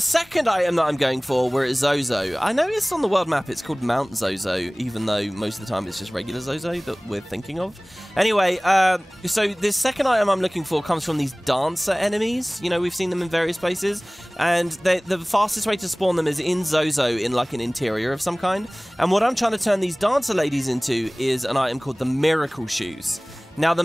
second item that I'm going for, we're at Zozo. I noticed on the world map it's called Mount Zozo, even though most of the time it's just regular Zozo that we're thinking of. Anyway, uh, so this second item I'm looking for comes from these dancer enemies. You know, we've seen them in various places, and the fastest way to spawn them is in Zozo in like an interior of some kind. And what I'm trying to turn these dancer ladies into is an item called the Miracle Shoes. Now, the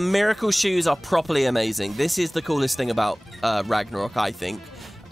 Miracle Shoes are properly amazing. This is the coolest thing about uh, Ragnarok, I think.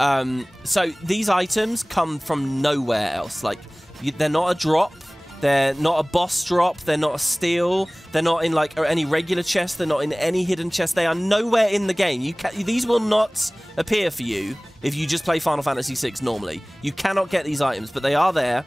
Um, so, these items come from nowhere else. Like, you, they're not a drop. They're not a boss drop. They're not a steal. They're not in, like, any regular chest. They're not in any hidden chest. They are nowhere in the game. You These will not appear for you if you just play Final Fantasy VI normally. You cannot get these items, but they are there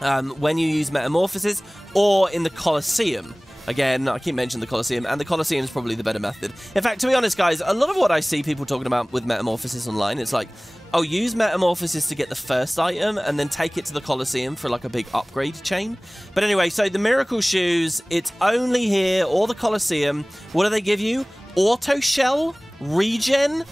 um, when you use Metamorphosis or in the Colosseum. Again, I keep mentioning the Colosseum, and the Colosseum is probably the better method. In fact, to be honest, guys, a lot of what I see people talking about with Metamorphosis online, it's like, oh, use Metamorphosis to get the first item, and then take it to the Colosseum for like a big upgrade chain. But anyway, so the Miracle Shoes, it's only here, or the Colosseum. What do they give you? Auto Shell, Regen,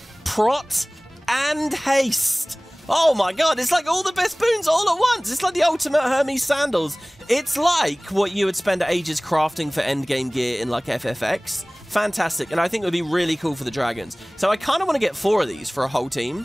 Prot, and Haste. Oh my god, it's like all the best boons all at once. It's like the ultimate Hermes sandals. It's like what you would spend ages crafting for endgame gear in like FFX. Fantastic, and I think it would be really cool for the dragons. So I kind of want to get four of these for a whole team.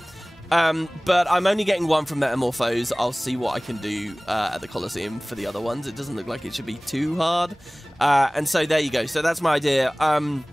Um, but I'm only getting one from Metamorphose. I'll see what I can do uh, at the Colosseum for the other ones. It doesn't look like it should be too hard. Uh, and so there you go. So that's my idea. Um,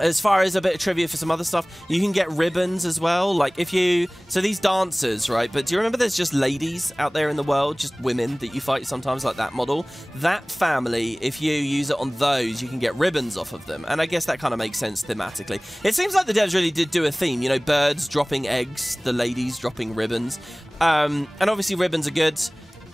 as far as a bit of trivia for some other stuff, you can get ribbons as well. Like if you, so these dancers, right? But do you remember there's just ladies out there in the world, just women that you fight sometimes like that model? That family, if you use it on those, you can get ribbons off of them. And I guess that kind of makes sense thematically. It seems like the devs really did do a theme, you know, birds dropping eggs, the ladies dropping ribbons. Um, and obviously ribbons are good.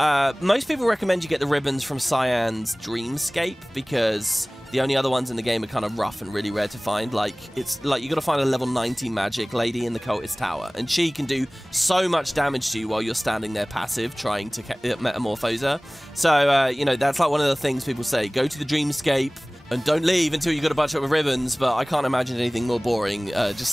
Uh, most people recommend you get the ribbons from Cyan's Dreamscape because the only other ones in the game are kind of rough and really rare to find. Like, it's like you got to find a level 90 magic lady in the cultist tower. And she can do so much damage to you while you're standing there passive trying to uh, metamorphose her. So, uh, you know, that's like one of the things people say. Go to the dreamscape, and don't leave until you've got a bunch of ribbons, but I can't imagine anything more boring uh, just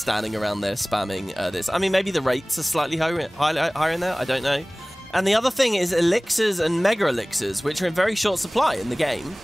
standing around there spamming uh, this. I mean, maybe the rates are slightly higher, higher in there, I don't know. And the other thing is elixirs and mega elixirs, which are in very short supply in the game.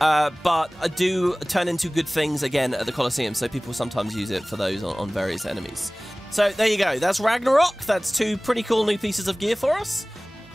Uh, but I do turn into good things again at the Colosseum, so people sometimes use it for those on, on various enemies. So there you go. That's Ragnarok. That's two pretty cool new pieces of gear for us.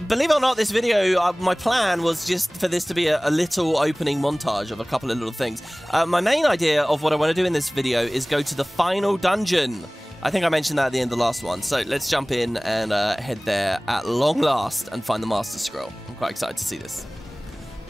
Believe it or not, this video, uh, my plan was just for this to be a, a, little opening montage of a couple of little things. Uh, my main idea of what I want to do in this video is go to the final dungeon. I think I mentioned that at the end of the last one. So let's jump in and uh, head there at long last and find the Master Scroll. I'm quite excited to see this.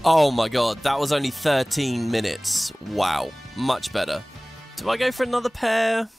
Oh my god, that was only 13 minutes. Wow, much better. Do I go for another pair?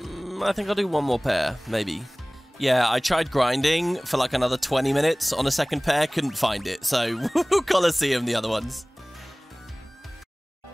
Mm, I think I'll do one more pair, maybe. Yeah, I tried grinding for like another 20 minutes on a second pair, couldn't find it, so Colosseum the other ones.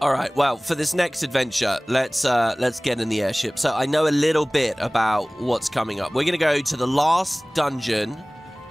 All right, well, for this next adventure, let's uh, let's get in the airship. So I know a little bit about what's coming up. We're going to go to the last dungeon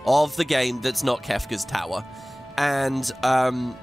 of the game that's not Kefka's Tower. And um,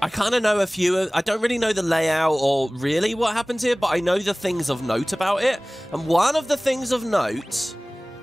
I kind of know a few. I don't really know the layout or really what happens here, but I know the things of note about it. And one of the things of note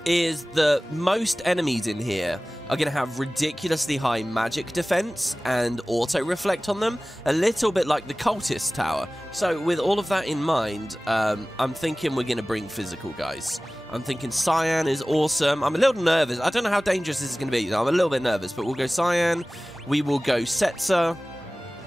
is that most enemies in here are going to have ridiculously high magic defense and auto reflect on them, a little bit like the cultist tower. So with all of that in mind, um, I'm thinking we're going to bring physical guys. I'm thinking Cyan is awesome. I'm a little nervous. I don't know how dangerous this is going to be. I'm a little bit nervous, but we'll go Cyan. We will go Setzer.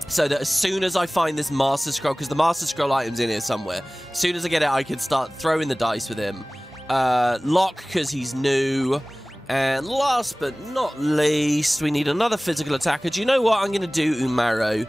So that as soon as I find this Master Scroll, because the Master Scroll item's in here somewhere, as soon as I get it, I can start throwing the dice with him. Uh, Locke, because he's new. And last but not least, we need another physical attacker. Do you know what? I'm going to do Umaro.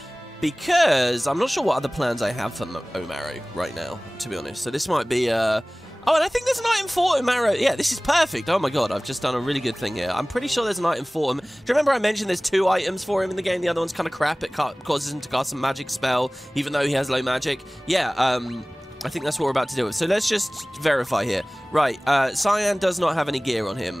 Because I'm not sure what other plans I have for Umaro right now, to be honest. So this might be... Uh, Oh, and I think there's an item for Umaro. Yeah, this is perfect. Oh my god, I've just done a really good thing here. I'm pretty sure there's an item for him. Do you remember I mentioned there's two items for him in the game? The other one's kind of crap. It causes him to cast a magic spell, even though he has low magic. Yeah, um, I think that's what we're about to do. So let's just verify here. Right, uh, Cyan does not have any gear on him.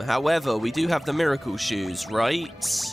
However, we do have the Miracle Shoes, right?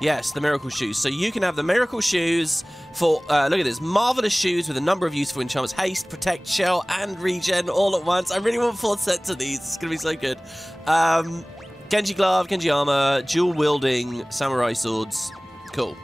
Yes, the Miracle Shoes. So you can have the Miracle Shoes for, uh, look at this, marvelous shoes with a number of useful enchantments. Haste, Protect, Shell, and Regen all at once. I really want four sets of these. It's going to be so good. Um, Genji Glove, Genji Armor, Dual Wielding, Samurai Swords. Cool.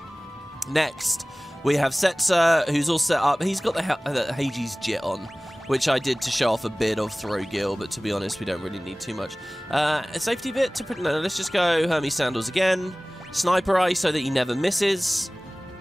Next, we have Setzer, who's all set up. He's got the, the Hades Jit on, which I did to show off a bit of Throw Gil, but to be honest, we don't really need too much. Uh, a safety bit to put... No, let's just go Hermes Sandals again. Sniper Eye so that he never misses.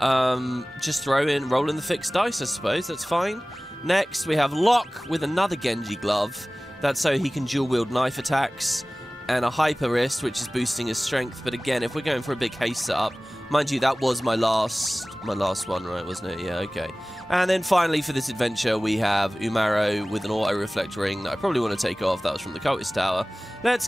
Um, just throw in, roll in the fixed dice, I suppose. That's fine. Next, we have Locke with another Genji Glove. That's so he can dual wield knife attacks. And a Hyper Wrist, which is boosting his strength. But again, if we're going for a big haste setup, mind you, that was my last my last one, right, wasn't it? Yeah, okay. And then finally, for this adventure, we have Umaro with an auto reflect ring that I probably want to take off. That was from the Cultist Tower. Let's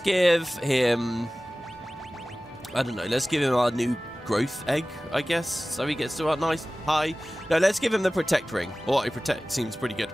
give him I don't know. Let's give him our new growth egg, I guess, so he gets to a nice high. No, let's give him the protect ring. Auto protect seems pretty good.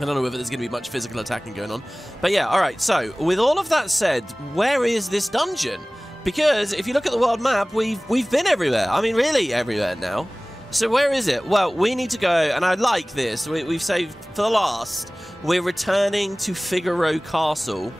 I don't know whether there's going to be much physical attacking going on. But yeah, alright, so with all of that said, where is this dungeon? Because if you look at the world map, we've we've been everywhere. I mean, really everywhere now. So where is it? Well, we need to go, and I like this. We, have saved for the last. We're returning to Figaro Castle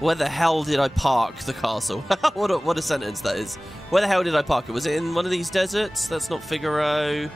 where the hell did I park the castle? what, a, what a sentence that is. Where the hell did I park it? Was it in one of these deserts? That's not Figaro.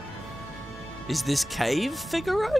Is this cave Figaro?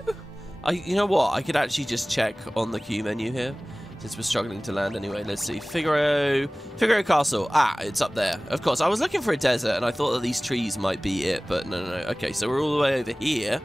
I, you know what? I could actually just check on the queue menu here. Since we're struggling to land anyway. Let's see. Figaro. Figaro Castle. Ah, it's up there. Of course. I was looking for a desert and I thought that these trees might be it. But no, no, no. Okay, so we're all the way over here.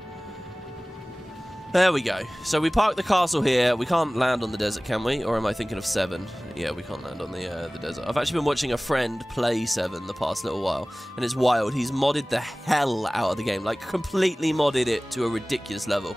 There we go. So we park the castle here. We can't land on the desert, can we? Or am I thinking of Seven? Yeah, we can't land on the uh, the desert. I've actually been watching a friend play Seven the past little while, and it's wild. He's modded the hell out of the game, like completely modded it to a ridiculous level.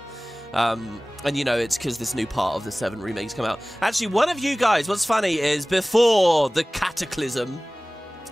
Um, and you know, it's because this new part of the 7 remakes come out. Actually, one of you guys, what's funny is before the Cataclysm,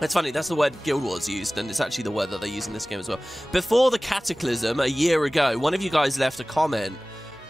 it's funny, that's the word Guild Wars used, and it's actually the word that they use in this game as well. Before the Cataclysm, a year ago, one of you guys left a comment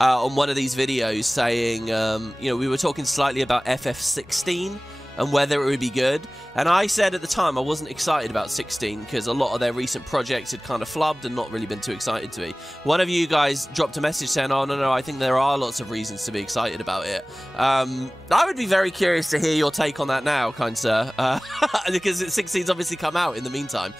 uh, on one of these videos saying, um, you know, we were talking slightly about FF16 and whether it would be good. And I said at the time I wasn't excited about 16 because a lot of their recent projects had kind of flubbed and not really been too excited to be. One of you guys dropped a message saying, oh, no, no, I think there are lots of reasons to be excited about it. Um, I would be very curious to hear your take on that now, kind sir, uh, because 16's obviously come out in the meantime.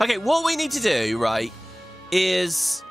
Okay, what we need to do, right, is...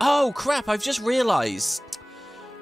Oh, crap, I've just realised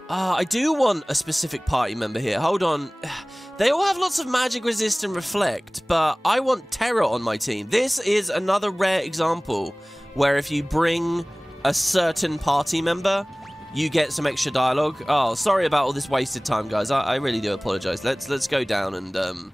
uh, I do want a specific party member here. Hold on. They all have lots of magic resist and reflect, but I want Terra on my team. This is another rare example where if you bring a certain party member, you get some extra dialogue. Oh, sorry about all this wasted time, guys. I, I really do apologize. Let's let's go down and um,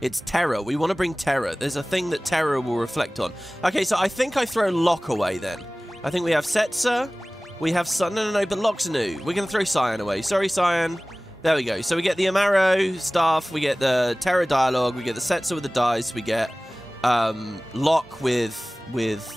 it's Terra. We want to bring Terra. There's a thing that Terra will reflect on. Okay, so I think I throw Locke away then. I think we have Setzer. We have... Sun. No, no, no, but Loxanu. We're going to throw Cyan away. Sorry, Cyan. There we go. So we get the Umaro staff, we get the Terra dialogue, we get the Setzer with the dice, we get um, Locke with, with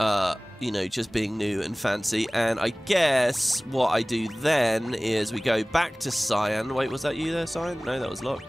uh, you know, just being new and fancy. And I guess what I do then is we go back to Cyan. Wait, was that you there, Cyan? No, that was Locke.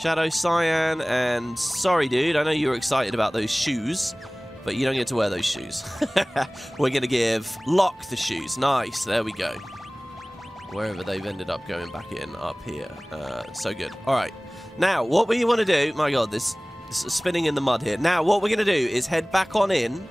Shadow, Cyan, and sorry, dude. I know you were excited about those shoes but you don't get to wear those shoes. We're going to give Locke the shoes. Nice, there we go. Wherever they've ended up going back in up here. Uh, so good. All right. Now, what we want to do... My god, this, this is spinning in the mud here. Now, what we're going to do is head back on in.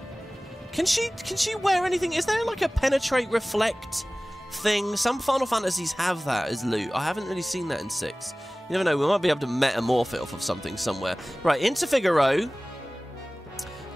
Can she can she wear anything? Is there like a penetrate reflect thing? Some Final Fantasies have that as loot. I haven't really seen that in 6. You never know, we might be able to metamorph it off of something somewhere. Right, into Figaro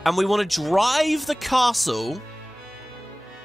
and we want to drive the castle.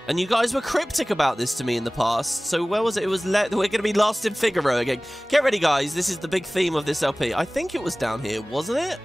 And you guys were cryptic about this to me in the past. So where was it? It was we're going to be lost in Figaro again. Get ready, guys. This is the big theme of this LP. I think it was down here, wasn't it?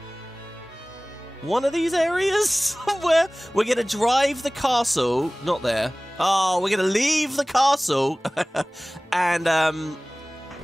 one of these areas where we're going to drive the castle. Not there. Oh, we're going to leave the castle. and um,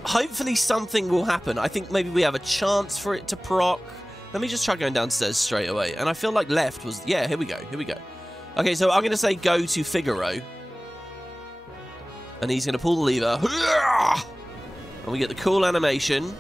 hopefully something will happen. I think maybe we have a chance for it to proc. Let me just try going downstairs straight away. And I feel like left was... Yeah, here we go. Here we go. Okay, so I'm going to say go to Figaro. And he's going to pull the lever. And we get the cool animation.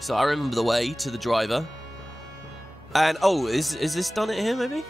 So I remember the way to the driver. And, oh, is, is this done it here, maybe?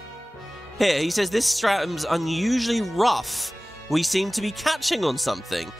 Here, he says, this stratum's unusually rough. We seem to be catching on something.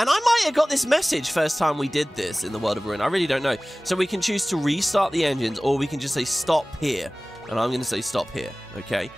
And I might have got this message first time we did this in the World of Ruin. I really don't know. So we can choose to restart the engines, or we can just say stop here. And I'm going to say stop here, okay?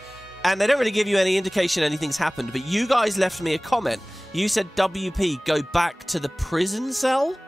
And they don't really give you any indication anything's happened, but you guys left me a comment. You said, WP, go back to the prison cell?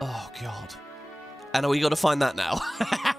Oh, God and are we got to find that now.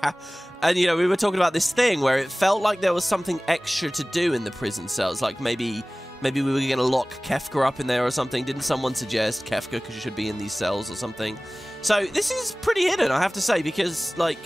and, you know, we were talking about this thing where it felt like there was something extra to do in the prison cells. Like maybe maybe we were going to lock Kefka up in there or something. Didn't someone suggest Kefka because you should be in these cells or something? So this is pretty hidden, I have to say, because, like...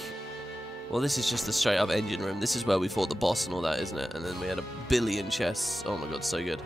Well, this is just the straight-up engine room. This is where we fought the boss and all that, isn't it? And then we had a billion chests. Oh my god, so good.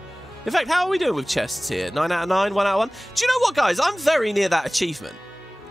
In fact, how are we doing with chests here? 9 out of 9, 1 out of 1? Do you know what, guys? I'm very near that achievement.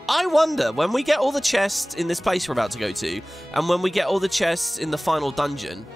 I wonder, when we get all the chests in this place we're about to go to, and when we get all the chests in the final dungeon,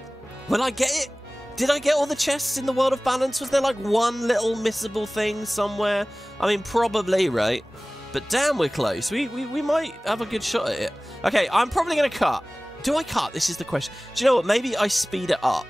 will I get it? Did I get all the chests in the World of Balance? Was there like one little missable thing somewhere? I mean, probably, right? But damn, we're close. We, we, we might have a good shot at it. Okay, I'm probably going to cut. Do I cut? This is the question. Do you know what? Maybe I speed it up.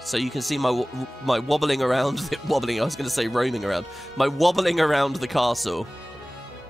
So you can see my my wobbling around, wobbling, I was going to say roaming around, my wobbling around the castle.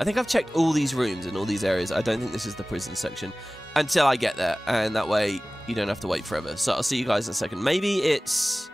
I think I've checked all these rooms in all these areas. I don't think this is the prison section until I get there. And that way you don't have to wait forever. So I'll see you guys in a second. Maybe it's...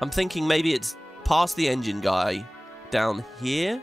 I'm thinking maybe it's past the engine guy down here.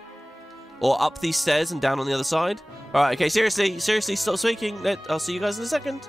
Or up these stairs and down on the other side. Alright, okay, seriously, seriously, stop speaking. Let, I'll see you guys in a second.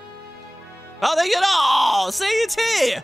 Oh, there you go. See, it's here.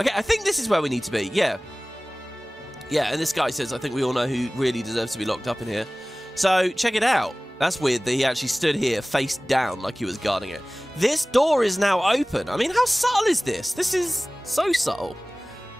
Okay, I think this is where we need to be. Yeah. Yeah, and this guy says, I think we all know who really deserves to be locked up in here. So, check it out. That's weird that he actually stood here face down like he was guarding it. This door is now open. I mean, how subtle is this? This is so subtle.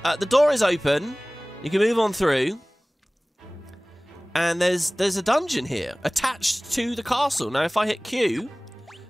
Uh, the door is open. You can move on through. And there's there's a dungeon here attached to the castle. Now, if I hit Q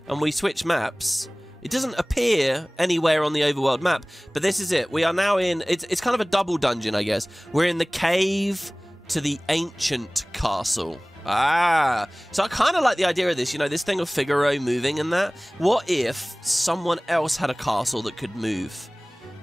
and we switch maps, it doesn't appear anywhere on the overworld map. But this is it. We are now in... It's, it's kind of a double dungeon, I guess. We're in the cave to the ancient castle. Ah, so I kind of like the idea of this, you know, this thing of Figaro moving and that. What if someone else had a castle that could move?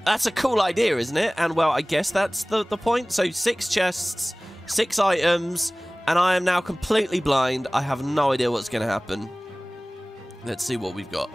That's a cool idea, isn't it? And, well, I guess that's the, the point. So, six chests, six items, and I am now completely blind. I have no idea what's going to happen. Let's see what we've got.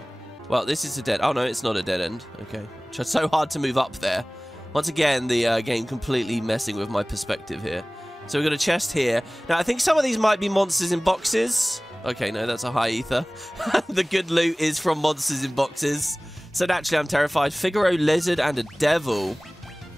Well, this is a dead... Oh, no, it's not a dead end. Okay. It's so hard to move up there. Once again, the uh, game completely messing with my perspective here. So we've got a chest here. Now, I think some of these might be monsters in boxes. Okay, no, that's a high ether. the good loot is from monsters in boxes. So naturally, I'm terrified. Figaro, lizard, and a devil.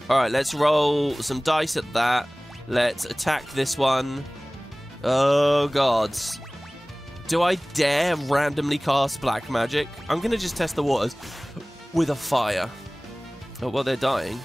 All right, let's roll some dice at that. Let's attack this one. Oh, God. Do I dare randomly cast black magic? I'm going to just test the waters with a fire. Oh, well, they're dying.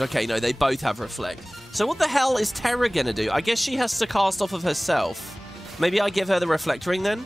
Okay, no, they both have reflect. So what the hell is Terra gonna do? I guess she has to cast off of herself. Maybe I give her the Reflect Ring then?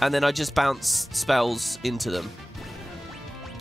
And then I just bounce spells into them.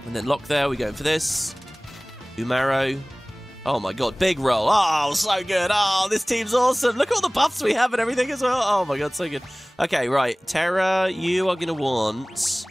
And then Locke there, we going for this. Umaro. Oh my god, big roll. Oh, so good. Oh, this team's awesome. Look at all the buffs we have and everything as well. Oh my god, so good. Okay, right. Terra, you are going to want...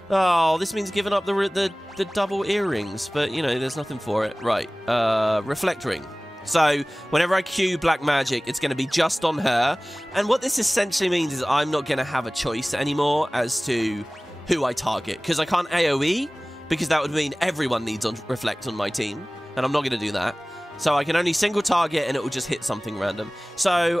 Oh, this means giving up the, the, the double earrings. But, you know, there's nothing for it. Right. Uh, reflect Ring. So whenever I cue Black Magic, it's going to be just on her. And what this essentially means is I'm not going to have a choice anymore as to who I target. Because I can't AoE, because that would mean everyone needs on Reflect on my team. And I'm not going to do that. So I can only single target and it will just hit something random. So,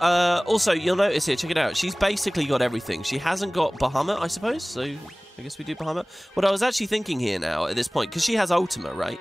uh, also, you'll notice here, check it out. She's basically got everything. She hasn't got Bahamut, I suppose. So, I guess we do Bahamut. What I was actually thinking here now at this point, because she has Ultima, right?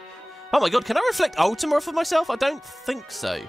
Oh my god, can I reflect Ultima off of myself? I don't think so.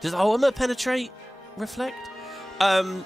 Does Ultima penetrate reflect? Um,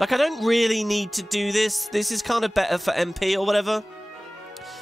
Like, I don't really need to do this. This is kind of better for MP or whatever.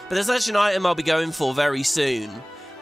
But there's actually an item I'll be going for very soon,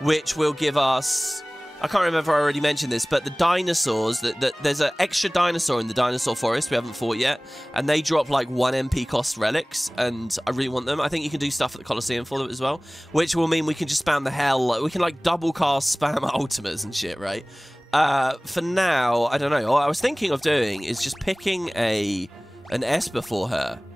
which will give us... I can't remember I already mentioned this, but the dinosaurs, that the, there's an extra dinosaur in the dinosaur forest we haven't fought yet, and they drop like 1 MP cost relics, and I really want them. I think you can do stuff at the Colosseum for them as well, which will mean we can just spam the hell, we can like double cast spam ultimas and shit, right? Uh, for now, I don't know. What I was thinking of doing is just picking a an Esper for her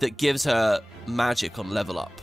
that gives her magic on level up.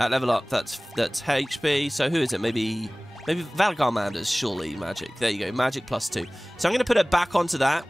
At level up, that's that's HP. So who is it? Maybe maybe Valigarmanda's surely magic. There you go, magic plus two. So I'm going to put it back onto that.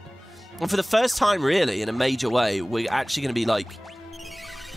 And for the first time, really, in a major way, we're actually going to be like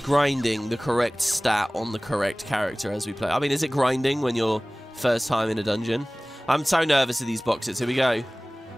grinding the correct stat on the correct character as we play. I mean, is it grinding when you're first time in a dungeon? I'm so nervous of these boxes. Here we go.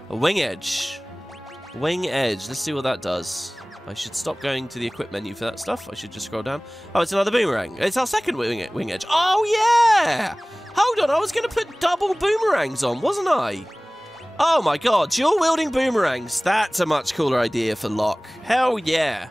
A wing edge. Wing edge. Let's see what that does. I should stop going to the equip menu for that stuff. I should just scroll down. Oh, it's another boomerang. It's our second wing, wing edge. Oh, yeah! Hold on, I was going to put double boomerangs on, wasn't I? Oh my god, dual wielding boomerangs. That's a much cooler idea for Locke. Hell yeah.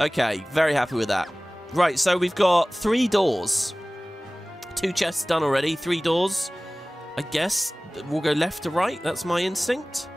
Okay, very happy with that. Right, so we've got three doors. Two chests done already, three doors. I guess we'll go left to right. That's my instinct.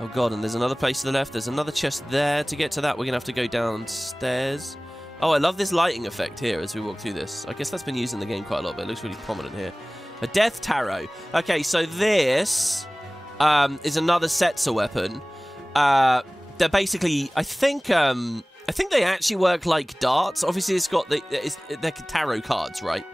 Oh god, and there's another place to the left. There's another chest there. To get to that, we're going to have to go downstairs. Oh, I love this lighting effect here as we walk through this. I guess that's been used in the game quite a lot, but it looks really prominent here. A Death Tarot. Okay, so this um, is another Setzer weapon. Uh, they're basically, I think, um, I think they actually work like darts. Obviously, it's got the, it's, they're tarot cards, right?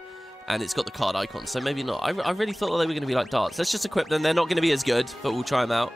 And it's got the card icon, so maybe not. I, I really thought they were going to be like darts. Let's just equip them. They're not going to be as good, but we'll try them out.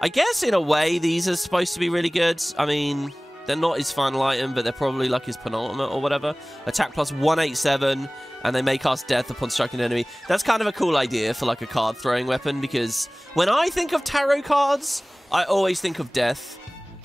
I guess in a way these are supposed to be really good. I mean, they're not his final item, but they're probably like his penultimate or whatever. Attack plus 187, and they may cast death upon striking an enemy. That's kind of a cool idea for like a card throwing weapon, because when I think of tarot cards, I always think of death.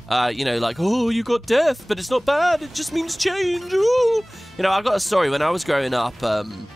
Uh, you know, like, oh, you got death, but it's not bad. It just means change. Ooh. You know, I've got a story. When I was growing up, um,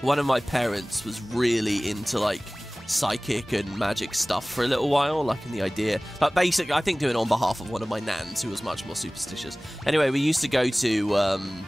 one of my parents was really into, like, psychic and magic stuff for a little while, like in the idea. But basically, I think doing it on behalf of one of my nans who was much more superstitious. Anyway, we used to go to. Um,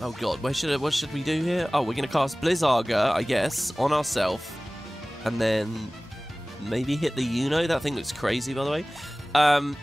oh god, where should what should we do here? Oh, we're gonna cast Blizzaga, I guess, on ourselves, and then maybe hit the Yuno. That thing looks crazy, by the way. Um,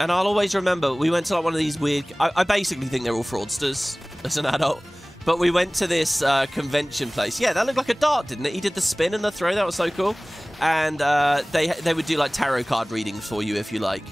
and I'll always remember we went to like one of these weird. I, I basically think they're all fraudsters as an adult. But we went to this uh, convention place. Yeah, that looked like a dart, didn't it? He did the spin and the throw. That was so cool. And uh, they they would do like tarot card readings for you if you like.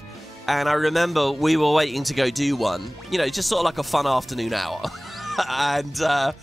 And I remember we were waiting to go do one. You know, just sort of like a fun afternoon hour. and uh,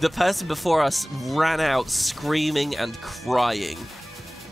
the person before us ran out screaming and crying,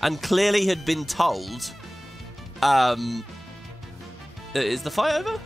and clearly had been told. Um, is the fight over?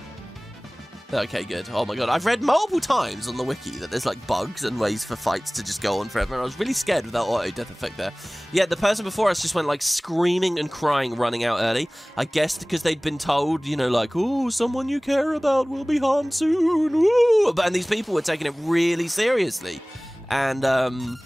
Okay, good. Oh my god, I've read multiple times on the wiki that there's like bugs and ways for fights to just go on forever, and I was really scared with that auto death effect there. Yeah, the person before us just went like screaming and crying, running out early. I guess because they'd been told, you know, like, oh, someone you care about will be harmed soon. Ooh. And these people were taking it really seriously, and um,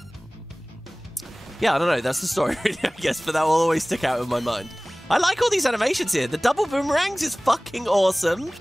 yeah, I don't know. That's the story, I guess, but that will always stick out in my mind. I like all these animations here. The double boomerangs is fucking awesome.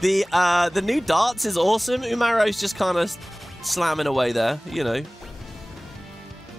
The uh, the new darts is awesome. Umaro's just kind of slamming away there, you know.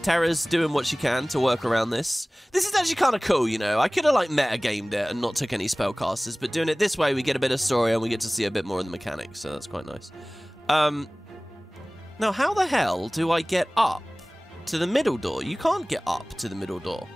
Terra's doing what she can to work around this. This is actually kind of cool, you know. I could have, like, meta-gamed it and not took any spellcasters, but doing it this way, we get a bit of story and we get to see a bit more of the mechanics, so that's quite nice. Um, now, how the hell do I get up to the middle door? You can't get up to the middle door.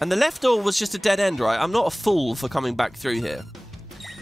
And the left door was just a dead end, right? I'm not a fool for coming back through here.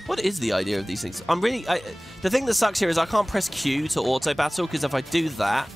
What is the idea of these things? I'm really... I, the thing that sucks here is I can't press Q to auto-battle, because if I do that,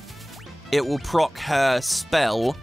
it will proc her spell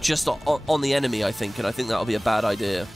just on, on the enemy, I think, and I think that'll be a bad idea.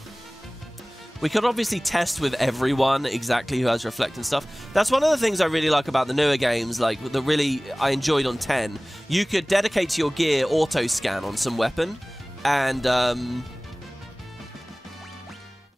We could obviously test with everyone exactly who has Reflect and stuff. That's one of the things I really like about the newer games, like the really I enjoyed on 10. You could dedicate to your gear auto scan on some weapon, and um,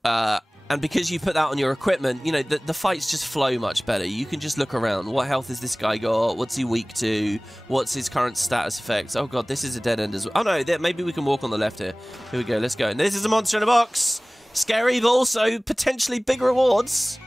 uh, and because you put that on your equipment, you know, the, the fights just flow much better. You can just look around. What health has this guy got? What's he weak to? What's his current status effects? Oh, God, this is a dead end as well. Oh, no, there, maybe we can walk on the left here. Here we go. Let's go. And this is a monster in a box. Scary, but also potentially big rewards.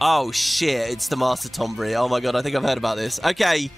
Oh, shit. It's the Master Tonberry. Oh, my God. I think I've heard about this. Okay.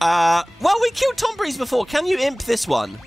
Uh, well, we killed Tonberries before. Can you imp this one?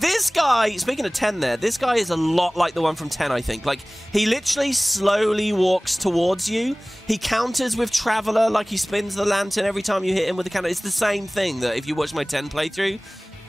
This guy, speaking of 10 there, this guy is a lot like the one from 10, I think. Like, he literally slowly walks towards you. He counters with Traveler, like he spins the lantern every time you hit him with the counter. It's the same thing that if you watch my 10 playthrough,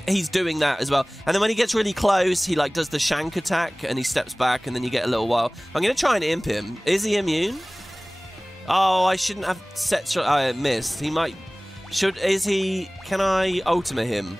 he's doing that as well. And then when he gets really close, he like does the shank attack and he steps back and then you get a little while. I'm going to try and imp him. Is he immune? Oh, I shouldn't have set... I missed. He might... Should... Is he... Can I ultimate him?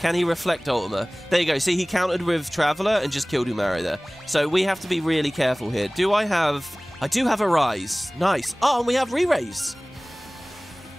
Can he reflect Ultima? There you go. See, he countered with Traveler and just killed Umaro there. So we have to be really careful here. Do I have... I do have Arise. Nice. Oh, and we have Re-Raise.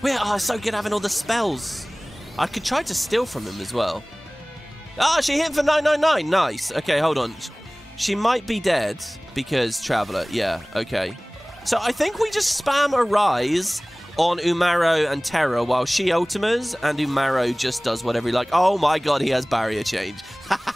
We're oh, so good having all the spells. I could try to steal from him as well. Ah, oh, she hit for 999. Nice. Okay, hold on. She might be dead because Traveler. Yeah, okay. So I think we just spam Arise on Umaro and Terra while she ultimas and Umaro just does whatever he like. Oh my god, he has barrier change.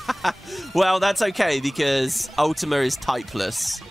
well, that's okay because Ultima is typeless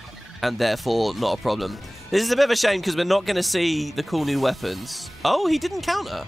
and therefore not a problem. This is a bit of a shame because we're not going to see the cool new weapons. Oh, he didn't counter.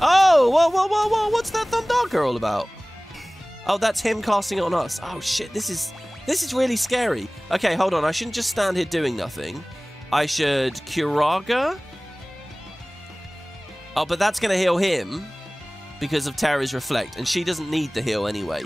Oh, whoa, whoa, whoa, whoa. What's that Thundaga all about? Oh, that's him casting it on us. Oh, shit. This is this is really scary. Okay, hold on. I shouldn't just stand here doing nothing. I should Curaga Oh, but that's going to heal him because of Terra's Reflect, and she doesn't need the heal anyway.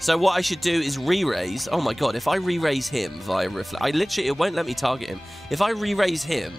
So what I should do is re-raise. Oh my god, if I re-raise him via Reflect... I literally... It won't let me target him. If I re-raise him,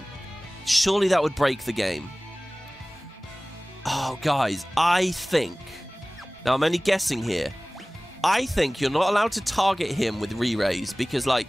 surely that would break the game. Oh, guys, I think... Now, I'm only guessing here. I think you're not allowed to target him with re-raise because, like,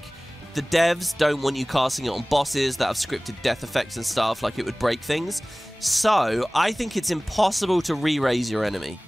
the devs don't want you casting it on bosses that have scripted death effects and stuff, like it would break things. So, I think it's impossible to re-raise your enemy.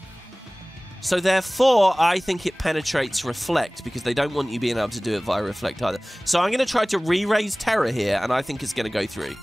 So therefore, I think it penetrates Reflect, because they don't want you being able to do it via Reflect either. So I'm going to try to re-raise Terra here, and I think it's going to go through.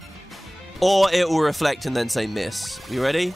Or it will Reflect and then say miss. You ready?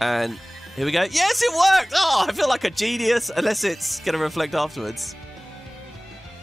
And here we go. Yes, it worked! Oh, I feel like a genius, unless it's going to Reflect afterwards.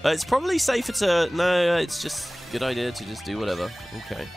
It's probably safer to... No, it's just good idea to just do whatever. Okay.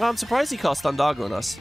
Well, I'm surprised he cast Thundaga on us.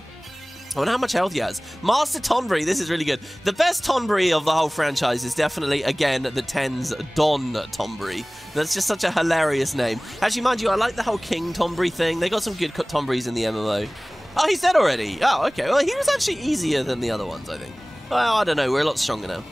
I wonder how much health he has. Master Tonberry, this is really good. The best Tonberry of the whole franchise is definitely, again, the 10's Don Tonberry. That's just such a hilarious name. Actually, mind you, I like the whole King Tonberry thing. They got some good Tonberries in the MMO. Oh, he's dead already. Oh, okay. Well, he was actually easier than the other ones, I think. Well, I don't know. We're a lot stronger now.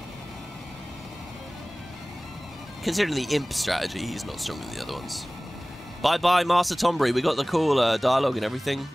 Considering the imp strategy, he's not stronger than the other ones. Bye-bye, Master Tonberry. We got the cool uh, dialogue and everything.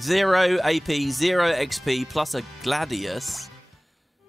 Zero AP, zero XP, plus a Gladius.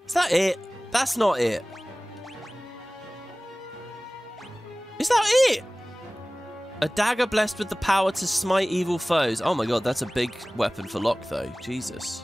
Is that it? That's not it. Is that it? A dagger blessed with the power to smite evil foes. Oh my god, that's a big weapon for Locke, though. Jesus.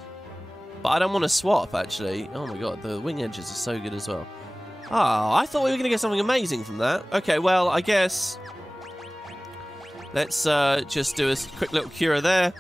But I don't want to swap, actually. Oh my god, the wing edges are so good as well. Ah, oh, I thought we were going to get something amazing from that. Okay, well, I guess Let's uh, just do a quick little cure there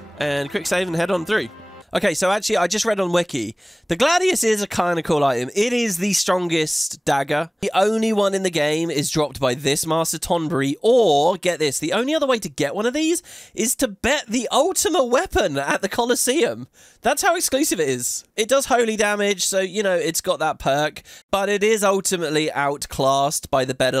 and quick save and head on through. Okay, so actually, I just read on Wiki. The Gladius is a kind of cool item. It is the strongest dagger. The only one in the game is dropped by this Master Tonberry, or, get this, the only other way to get one of these is to bet the ultimate weapon at the Colosseum. That's how exclusive it is. It does holy damage, so, you know, it's got that perk, but it is ultimately outclassed by the better,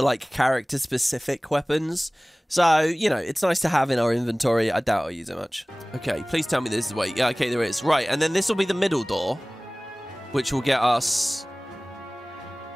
like, character-specific weapons. So, you know, it's nice to have in our inventory. I doubt I'll use it much. Okay, please tell me this is the way. Yeah, okay, there is. Right, and then this will be the middle door, which will get us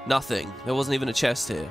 nothing. There wasn't even a chest here.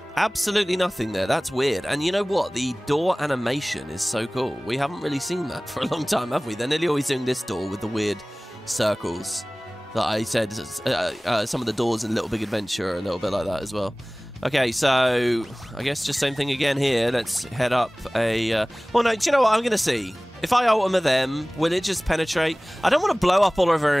Absolutely nothing there. That's weird. And you know what? The door animation is so cool. We haven't really seen that for a long time, have we? They're nearly always doing this door with the weird circles that I said. Uh, uh, some of the doors in Little Big Adventure are a little bit like that as well. Okay, so I guess just same thing again here. Let's head up a... Uh, well, no, do you know what? I'm going to see. If I ultimate them, will it just penetrate? I don't want to blow up all of our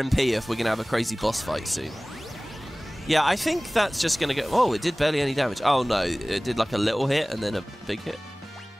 MP if we're going to have a crazy boss fight soon. Yeah, I think that's just going to go... Oh, it did barely any damage. Oh, no. It did like a little hit and then a big hit.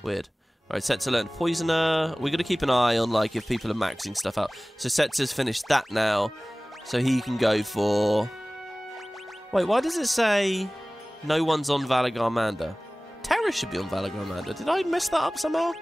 Weird. Alright, Setzer learned Poisoner. We're going to keep an eye on like if people are maxing stuff out. So Setzer's finished that now. So he can go for... Wait, why does it say... No one's on Valigarmanda. Terra should be on Valigarmanda. Did I mess that up somehow?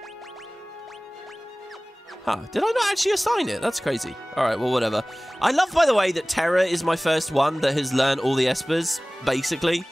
Huh, did I not actually assign it? That's crazy. Alright, well, whatever. I love, by the way, that Terra is my first one that has learned all the Espers, basically.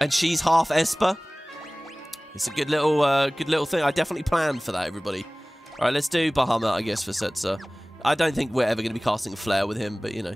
And she's half Esper. It's a good little, uh, good little thing. I definitely planned for that, everybody. Alright, let's do Bahamut, I guess, for Setzer. I don't think we're ever going to be casting Flare with him, but, you know.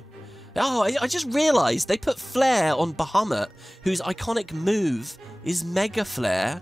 Oh, I, I just realised they put Flare on Bahamut, whose iconic move is Mega Flare.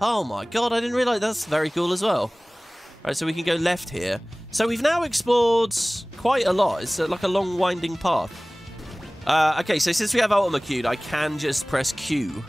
Oh my god, I didn't realise that's very cool as well. All right, so we can go left here. So we've now explored quite a lot. It's uh, like a long winding path. Uh, okay, so since we have Ultima queued, I can just press Q.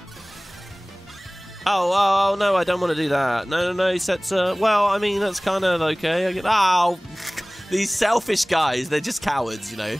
Oh, oh, oh no, I don't want to do that. No, no, no, Setzer. Well, I mean, that's kind of okay. I get, oh, these selfish guys, they're just cowards, you know.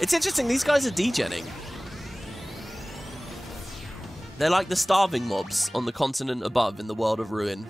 It's interesting, these guys are degenning. They're like the starving mobs on the continent above in the world of ruin.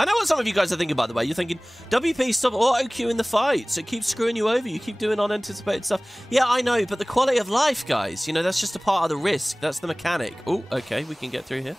I know what some of you guys are thinking, by the way. You're thinking, WP, stop auto-queuing the fights. It keeps screwing you over. You keep doing unanticipated stuff. Yeah, I know, but the quality of life, guys, you know, that's just a part of the risk. That's the mechanic. Oh, okay, we can get through here.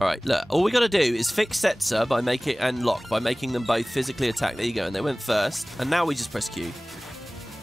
All right, look, all we got to do is fix Setzer by making and Locke by making them both physically attack. There you go, and they went first. And now we just press Q.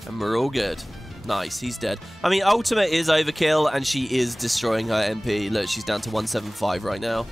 And we're all good. Nice, he's dead. I mean, Ultimate is overkill, and she is destroying her MP. Look, she's down to 175 right now.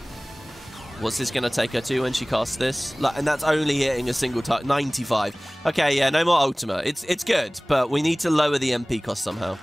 What's this going to take her to when she casts this? Like, and that's only hitting a single time. 95. Okay, yeah, no more Ultima. It's, it's good, but we need to lower the MP cost somehow.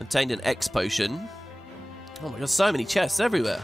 Obtained an X potion. Oh my god, so many chests everywhere.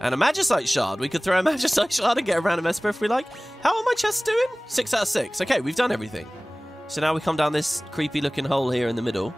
And a Magicite Shard. We could throw a Magicite Shard and get a random Esper if we like. How are my chests doing? Six out of six. Okay, we've done everything. So now we come down this creepy looking hole here in the middle.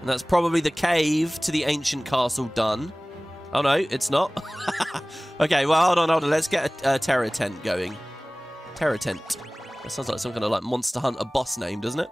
And that's probably the cave to the ancient castle done. Oh no, it's not. okay, well, hold on, hold on. Let's get a, a Terror Tent going. Terror Tent. That sounds like some kind of like Monster Hunter boss name, doesn't it?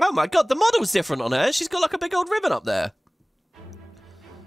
Oh my god, the model's different on her. She's got like a big old ribbon up there.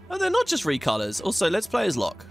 Oh, they're not just recolors. Also, let's play as Locke.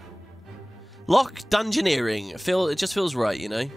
Locke Dungeoneering. Feel it just feels right, you know.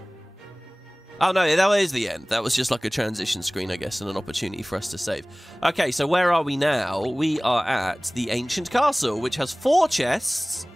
Oh no, that was the end. That was just like a transition screen, I guess, and an opportunity for us to save. Okay, so where are we now? We are at the Ancient Castle, which has four chests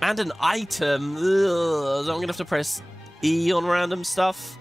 and an item. Ugh, so I'm going to have to press E on random stuff.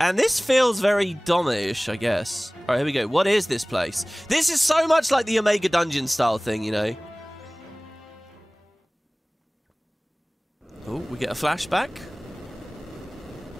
And this feels very Domish, I guess. All right, here we go. What is this place? This is so much like the Omega Dungeon style thing, you know. Oh, we get a flashback.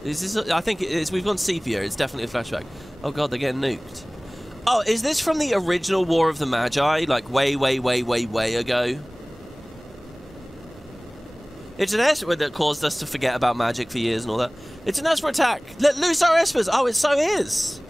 Is this? Think it is. We've gone sepia. It's definitely a flashback. Oh god, they're getting nuked. Oh, is this from the original War of the Magi? Like way, way, way, way, way ago? It's an Esper that caused us to forget about magic for years and all that. It's an Esper attack. Let loose our Espers. Oh, it so is.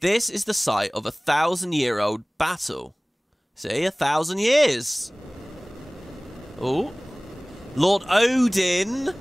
This is the site of a thousand-year-old battle. See, a thousand years. Oh, Lord Odin.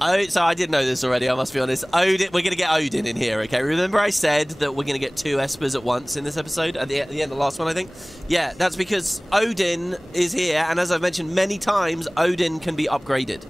Oh, so I didn't know this already, I must be honest. Odin, we're going to get Odin in here, okay? Remember I said that we're going to get two Espers at once in this episode? At the, at the end of the last one, I think? Yeah, that's because Odin is here, and as I've mentioned many times, Odin can be upgraded.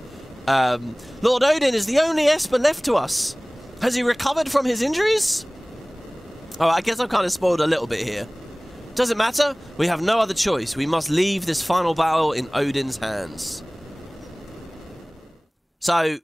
Um, Lord Odin is the only Esper left to us. Has he recovered from his injuries? Oh, I guess I've kind of spoiled a little bit here. Does it matter. We have no other choice. We must leave this final battle in Odin's hands. So,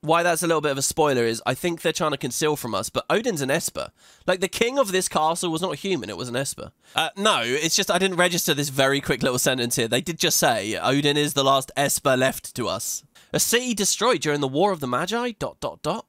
why that's a little bit of a spoiler is I think they're trying to conceal from us, but Odin's an Esper. Like, the king of this castle was not a human, it was an Esper. Uh, no, it's just I didn't register this very quick little sentence here. They did just say, Odin is the last Esper left to us. A city destroyed during the War of the Magi, dot, dot, dot.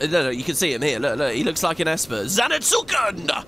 Uh, no, no, you can see him here. Look, look, he looks like an Esper. Zanetsuken!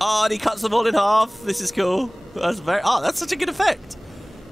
Oh, and he cuts them all in half. This is cool. That's very... Oh, that's such a good effect.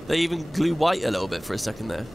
They even glue white a little bit for a second there.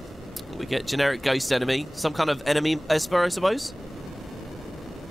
We get generic ghost enemy. Some kind of enemy Esper, I suppose.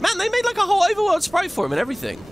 Man, they made like a whole overworld sprite for him and everything.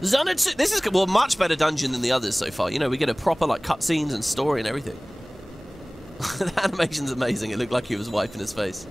Zanetsu this is well much better dungeon than the others so far. You know, we get a proper like cutscenes and story and everything. the animation's amazing. It looked like he was wiping his face.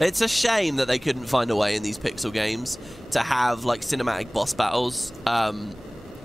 It's a shame that they couldn't find a way in these pixel games to have like cinematic boss battles um,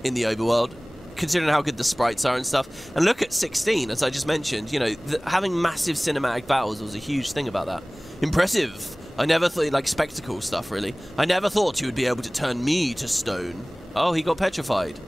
in the overworld considering how good the sprites are and stuff. And look at 16, as I just mentioned. You know, having massive cinematic battles was a huge thing about that. Impressive. I never thought, like, spectacle stuff, really. I never thought you would be able to turn me to stone. Oh, he got petrified.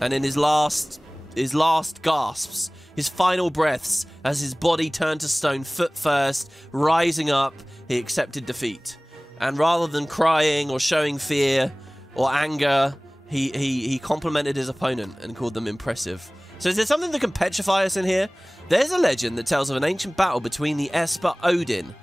And in his last, his last gasps, his final breaths, as his body turned to stone foot first, rising up, he accepted defeat. And rather than crying or showing fear or anger, he, he, he complimented his opponent and called them impressive. So is there something that can petrify us in here? There's a legend that tells of an ancient battle between the Esper Odin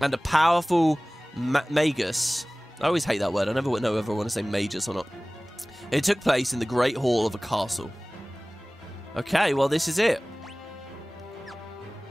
and a powerful Ma Magus. I always hate that word. I never know whether I want to say Magus or not. It took place in the Great Hall of a castle. Okay, well, this is it.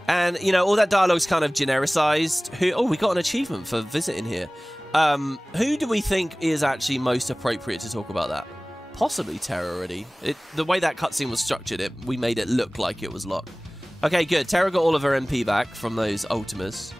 And, you know, all that dialogue's kind of genericized. Who? Oh, we got an achievement for visiting here. Um, who do we think is actually most appropriate to talk about that? Possibly Terra already. It, the way that cutscene was structured, it we made it look like it was Locke. Okay, good. Terra got all of her MP back from those Ultimas.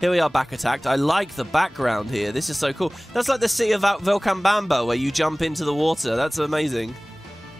Here we are back attacked. I like the background here. This is so cool. That's like the city of Vilcabamba where you jump into the water. That's amazing.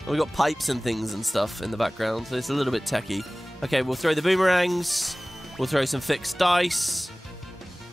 We've got pipes and things and stuff in the background, so it's a little bit techie. Okay, we'll throw the boomerangs. We'll throw some fixed dice.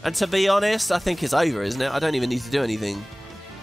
And to be honest, I think it's over, isn't it? I don't even need to do anything.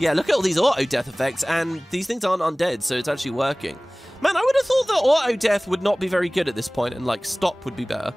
Yeah, look at all these auto-death effects, and these things aren't undead, so it's actually working. Man, I would have thought that auto-death would not be very good at this point, and, like, stop would be better.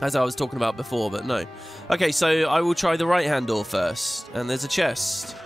As I was talking about before, but no. Okay, so I will try the right-hand door first, and there's a chest.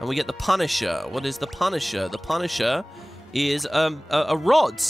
And we get the Punisher. What is the Punisher? The Punisher is um, a, a rod.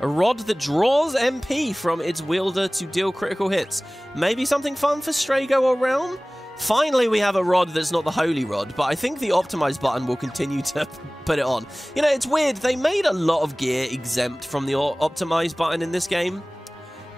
A rod that draws MP from its wielder to deal critical hits. Maybe something fun for Strago or Relm? Finally, we have a rod that's not the holy rod, but I think the optimize button will continue to put it on. You know, it's weird. They made a lot of gear exempt from the optimize button in this game.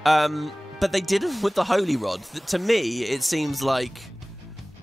Um, but they didn't with the holy rod. To me, it seems like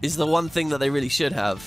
is the one thing that they really should have.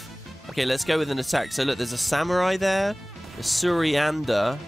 Okay, let's go with an attack. So look, there's a samurai there, a Suriander,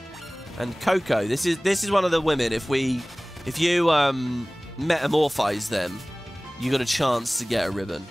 and Coco. This is this is one of the women. If we, if you um, metamorphize them, you got a chance to get a ribbon.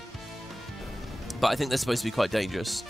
But I think they're supposed to be quite dangerous.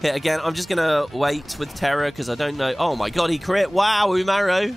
Here again, I'm just gonna wait with Terra because I don't know. Oh my god, he crit! Wow, Umaro.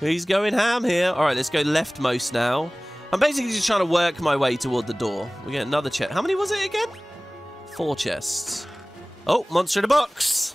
He's going ham here. All right, let's go leftmost now. I'm basically just trying to work my way toward the door. We get another chest. How many was it again? Four chests. Oh, monster in a box.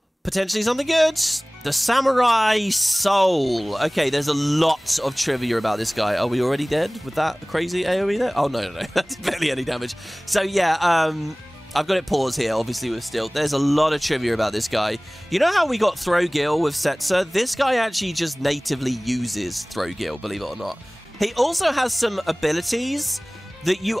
Potentially something good. The Samurai Soul. Okay, there's a lot of trivia about this guy. Are we already dead with that crazy AoE there? Oh, no, no, no. That's barely any damage. So, yeah, um, I've got it paused here, obviously, with Steel. There's a lot of trivia about this guy. You know how we got Throw Gil with Setzer? This guy actually just natively uses Throw Gil, believe it or not. He also has some abilities that you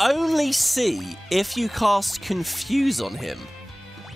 only see if you cast Confuse on him.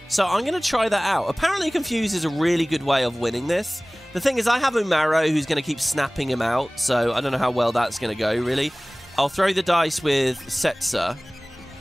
So I'm going to try that out. Apparently Confuse is a really good way of winning this. The thing is, I have Umaro who's going to keep snapping him out, so I don't know how well that's going to go, really. I'll throw the dice with Setzer.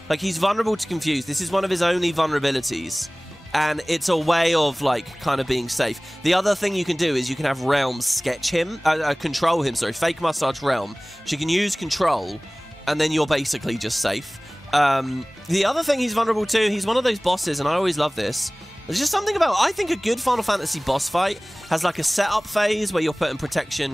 Like, he's vulnerable to Confuse. This is one of his only vulnerabilities. And it's a way of, like, kind of being safe. The other thing you can do is you can have Relm sketch him, uh, uh, control him, sorry, fake mustache Relm. You can use control, and then you're basically just safe. Um, the other thing he's vulnerable to, he's one of those bosses, and I always love this. There's just something about, I think a good Final Fantasy boss fight has like a setup phase where you're putting protection,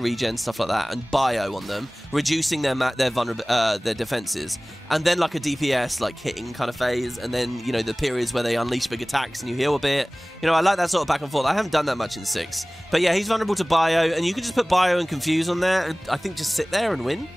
regen, stuff like that, and bio on them, reducing their their uh, their defenses, and then like a DPS like hitting kind of phase, and then you know the periods where they unleash big attacks and you heal a bit. You know, I like that sort of back and forth. I haven't done that much in six, but yeah, he's vulnerable to bio, and you can just put bio and confuse on there, and I think just sit there and win.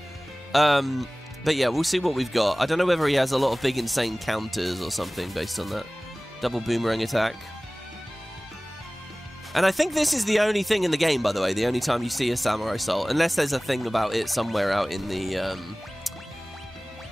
Um, but yeah, we'll see what we've got. I don't know whether he has a lot of big insane counters or something based on that. Double boomerang attack. And I think this is the only thing in the game, by the way, the only time you see a Samurai Soul. Unless there's a thing about it somewhere out in the, um,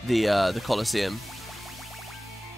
the, uh, the Colosseum.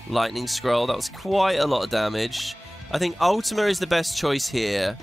Lightning Scroll, that was quite a lot of damage. I think Ultima is the best choice here.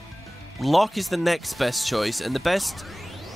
Locke is the next best choice, and the best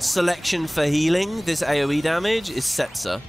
selection for healing this AoE damage is Setzer.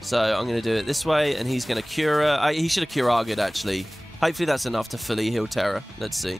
So I'm going to do it this way, and he's going to Cura. I, he should have Curaed, actually. Hopefully that's enough to fully heal Terra. Let's see.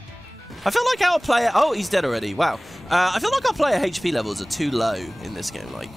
I feel like our player... Oh, he's dead already. Wow. Uh, I feel like our player HP levels are too low in this game. Like,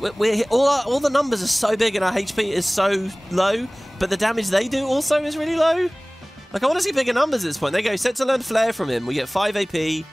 we're, we're all, our, all the numbers are so big and our HP is so low, but the damage they do also is really low. Like, I want to see bigger numbers at this point. There you go. Set to learn Flare from him. We get 5 AP,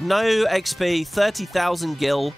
no XP, 30,000 gil,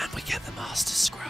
and we get the Master Scroll.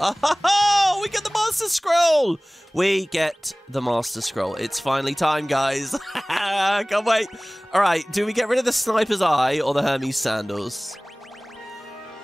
Oh, we get the Master Scroll! We get the Master Scroll. It's finally time, guys. Can't wait. All right, do we get rid of the Sniper's Eye or the Hermes Sandals?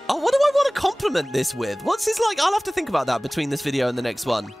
Oh, what do I want to complement this with? What's his like? I'll have to think about that between this video and the next one.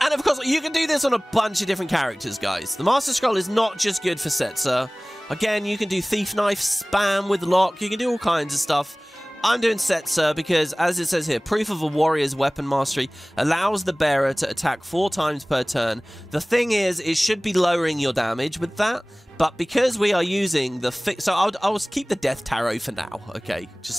And of course, you can do this on a bunch of different characters, guys. The Master Scroll is not just good for Setzer. Again, you can do Thief Knife, Spam with Locke. You can do all kinds of stuff. I'm doing Setzer because, as it says here, proof of a warrior's weapon mastery allows the bearer to attack four times per turn. The thing is, it should be lowering your damage with that, but because we are using the fix, so I'll, I'll keep the Death Tarot for now, okay? Just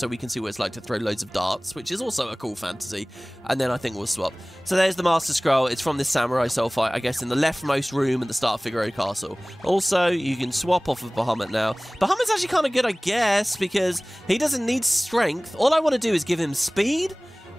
so we can see what it's like to throw loads of darts, which is also a cool fantasy. And then I think we'll swap. So there's the Master Scroll. It's from this Samurai Soul fight, I guess, in the leftmost room at the start of Figaro Castle. Also, you can swap off of Bahamut now. Bahamut's actually kind of good, I guess, because he doesn't need strength. All I want to do is give him speed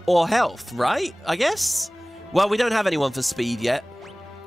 or health, right? I guess? Well, we don't have anyone for speed yet.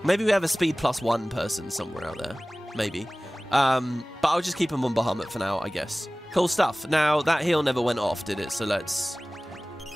Maybe we have a speed plus one person somewhere out there. Maybe. Um, but I'll just keep him on Bahamut for now, I guess. Cool stuff. Now, that heal never went off, did it? So let's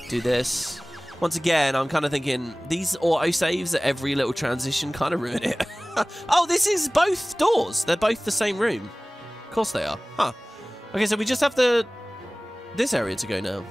do this. Once again, I'm kind of thinking, these auto-saves at every little transition kind of ruin it. oh, this is both doors. They're both the same room. Of course they are. Huh. Okay, so we just have the this area to go now.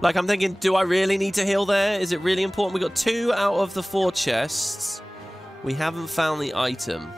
Like, I'm thinking, do I really need to heal there? Is it really important? We got two out of the four chests. We haven't found the item.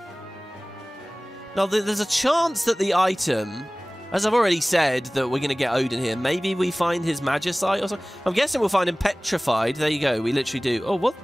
Now, there's a chance that the item, as I've already said, that we're going to get Odin here. Maybe we find his Magicite or something. I'm guessing we'll find him petrified. There you go. We literally do. Oh, what?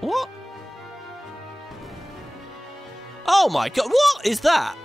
What? Oh my god. What is that?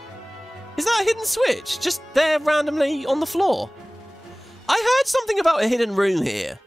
Is that a hidden switch? Just there randomly on the floor? I heard something about a hidden room here.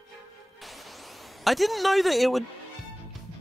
I didn't know that it would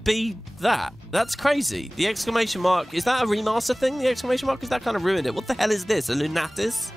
be that. That's crazy. The exclamation mark. Is that a remaster thing? The exclamation mark? Because that kind of ruined it. What the hell is this? A Lunatis?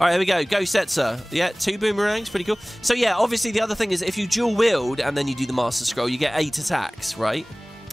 All right, here we go. Go Setzer. Yeah, two boomerangs. Pretty cool. So, yeah, obviously the other thing is if you dual wield and then you do the Master Scroll, you get eight attacks, right?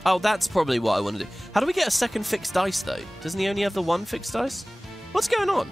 Oh, that's probably what I want to do. How do we get a second fixed dice, though? Doesn't he only have the one fixed dice? What's going on?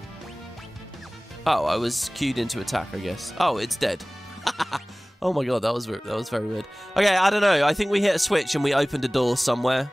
Oh, I was queued into attack, I guess. Oh, it's dead. Oh my god, that was that was very weird. Okay, I don't know. I think we hit a switch and we opened a door somewhere.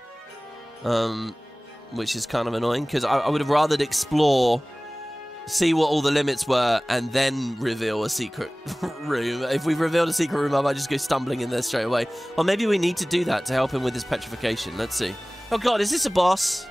Um, which is kind of annoying because I, I would have rather explore, see what all the limits were, and then reveal a secret room. If we revealed a secret room, I might just go stumbling in there straight away. Or maybe we need to do that to help him with his petrification. Let's see. Oh god, is this a boss?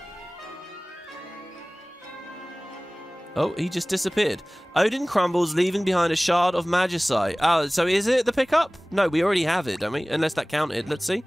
Oh, he just disappeared. Odin crumbles, leaving behind a shard of Magicite. Oh, so is it the pickup? No, we already have it, don't we? Unless that counted. Let's see.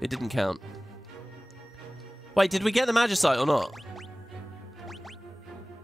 It didn't count. Wait, did we get the Magicite or not?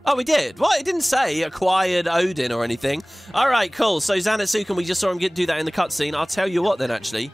Oh, we did. What? It didn't say acquired Odin or anything. All right, cool. So Zanetsuken, we just saw him get, do that in the cutscene. I'll tell you what then, actually.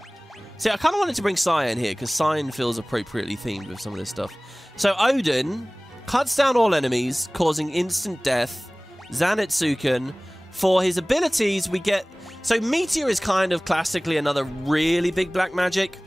See, I kind of wanted to bring Cyan here because Cyan feels appropriately themed with some of this stuff. So Odin cuts down all enemies, causing instant death. Zanetsuken, for his abilities, we get... So Meteor is kind of classically another really big black magic.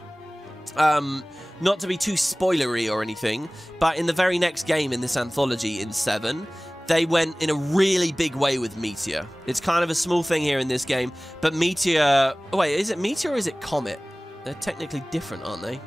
Um, not to be too spoilery or anything, but in the very next game in this anthology, in 7, they went in a really big way with Meteor. It's kind of a small thing here in this game, but Meteor... Oh, wait, is it Meteor or is it Comet? They're technically different, aren't they?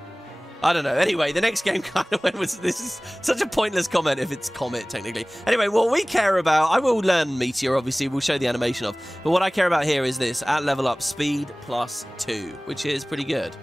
I don't know. Anyway, the next game kind of went was this is such a pointless comment if it's Comet, technically. Anyway, what we care about, I will learn Meteor, obviously. We'll show the animation of. But what I care about here is this, at level up, speed plus two, which is pretty good.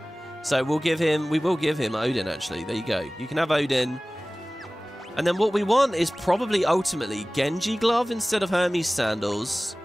So we'll give him, we will give him Odin, actually. There you go. You can have Odin. And then what we want is probably ultimately Genji Glove instead of Hermes Sandals.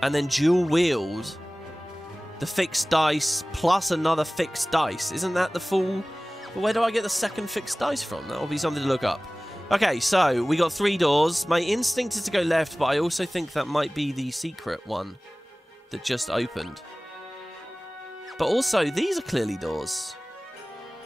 And then dual wield the fixed dice plus another fixed dice. Isn't that the full but where do I get the second fixed dice from? That will be something to look up. Okay, so we got three doors. My instinct is to go left, but I also think that might be the secret one that just opened. But also, these are clearly doors.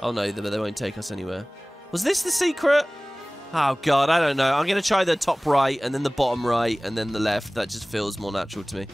Oh no, they, they won't take us anywhere. Was this the secret? Oh god, I don't know. I'm going to try the top right, and then the bottom right, and then the left. That just feels more natural to me.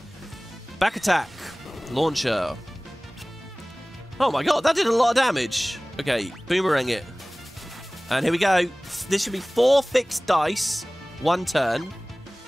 Back attack. Launcher. Oh my god, that did a lot of damage. Okay, boomerang it. And here we go. This should be four fixed dice, one turn.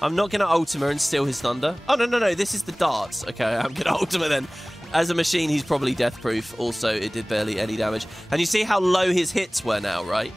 I'm not going to Ultima and steal his thunder. Oh, no, no, no. This is the darts. Okay, I'm going to Ultima then. As a machine, he's probably death-proof. Also, it did barely any damage. And you see how low his hits were now, right?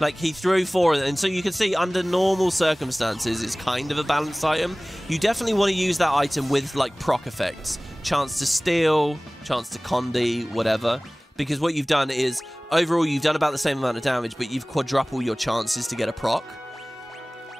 Like, he threw four, and so you can see under normal circumstances, it's kind of a balanced item. You definitely want to use that item with, like, proc effects. Chance to steal, chance to condi, whatever. Because what you've done is, overall, you've done about the same amount of damage, but you've quadrupled your chances to get a proc.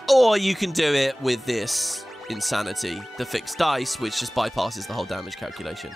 Or you can do it with this Insanity, the fixed dice, which just bypasses the whole damage calculation.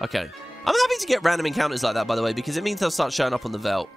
Okay. I'm happy to get random encounters like that, by the way, because it means they'll start showing up on the Veldt.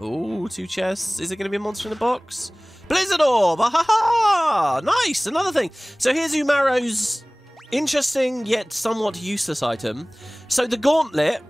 Ooh, two chests. Is it going to be a monster in the box? Blizzard Orb! Ha ha! Nice! Another thing. So here's Umaro's interesting yet somewhat useless item. So the gauntlet...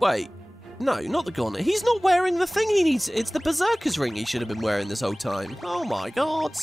Wait. No, not the gauntlet. He's not wearing the thing he needs. It's the Berserker's ring he should have been wearing this whole time. Oh my god.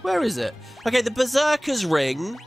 Where is it? Okay, the Berserker's ring.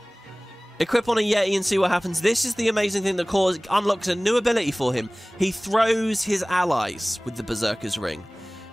Equip on a Yeti and see what happens. This is the amazing thing that cause, unlocks a new ability for him. He throws his allies with the Berserker's ring.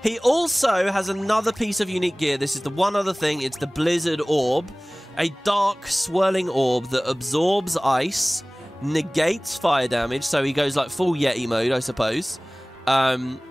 He also has another piece of unique gear. This is the one other thing. It's the Blizzard Orb. A dark, swirling orb that absorbs ice negates fire damage, so he goes like full Yeti mode, I suppose, um,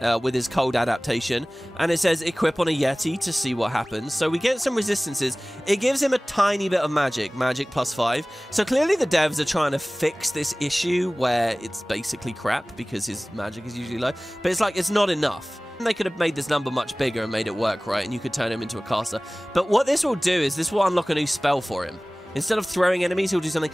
uh, with his cold adaptation. And it says equip on a Yeti to see what happens. So we get some resistances. It gives him a tiny bit of magic, magic plus five. So clearly the devs are trying to fix this issue where it's basically crap because his magic is usually low. But it's like, it's not enough. They could have made this number much bigger and made it work, right? And you could turn him into a caster. But what this will do is this will unlock a new spell for him. Instead of throwing enemies, he'll do something.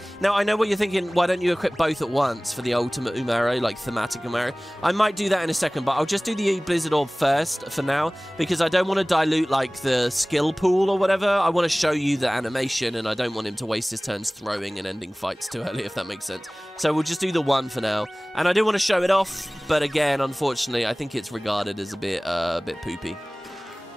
Now, I know what you're thinking. Why don't you equip both at once for the ultimate Umaro, like thematic Umaro? I might do that in a second, but I'll just do the Blizzard Orb first for now, because I don't want to dilute, like, the skill pool or whatever. I want to show you the animation, and I don't want him to waste his turns throwing and ending fights too early, if that makes sense. So we'll just do the one for now. And I do want to show it off, but again, unfortunately, I think it's regarded as a bit, uh, a bit poopy.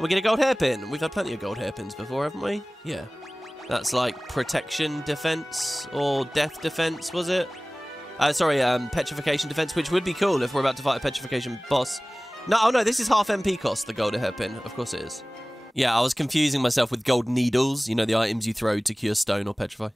We get a gold hairpin. We've had plenty of gold hairpins before, haven't we? Yeah. That's like protection defense or death defense, was it? Uh, sorry, um, petrification defense, which would be cool if we're about to fight a petrification boss. No, oh no, this is half MP cost, the gold hairpin. Of course it is. Yeah, I was confusing myself with gold needles, you know, the items you throw to cure stone or petrify.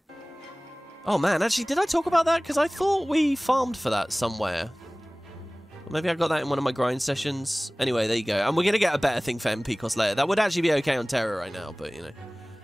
Oh man, actually, did I talk about that? Because I thought we farmed for that somewhere. Or maybe I got that in one of my grind sessions. Anyway, there you go. And we're going to get a better thing for MP cost later. That would actually be okay on Terra right now, but, you know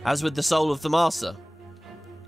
as with the Soul of the Master.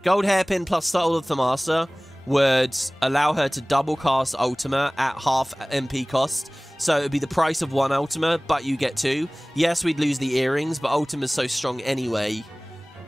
Gold Hairpin plus Soul of the Master would allow her to double cast Ultima at half MP cost. So it would be the price of one Ultima, but you get two. Yes, we'd lose the earrings, but Ultima's so strong anyway,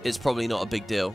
it's probably not a big deal.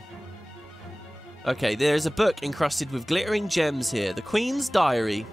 Okay, there's a book encrusted with glittering gems here. The Queen's Diary.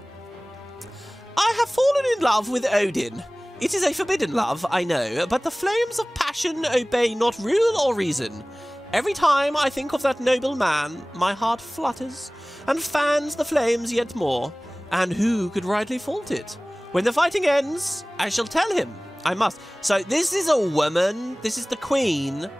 I have fallen in love with Odin. It is a forbidden love, I know, but the flames of passion obey not rule or reason. Every time I think of that noble man, my heart flutters and fans the flames yet more. And who could rightly fault it? When the fighting ends, I shall tell him. I must. So this is a woman, this is the queen,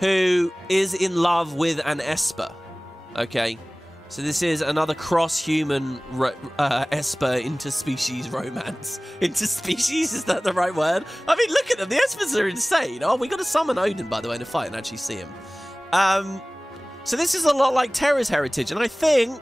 who is in love with an Esper. Okay? So this is another cross-human uh, Esper interspecies romance. Interspecies, is that the right word? I mean, look at them. The Espers are insane. Oh, we got to summon Odin, by the way, in a fight and actually see him. Um, so this is a lot like Terra's heritage, and I think,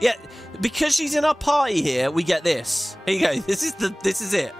yeah, because she's in our party here, we get this. Here you go. This is the. This is it.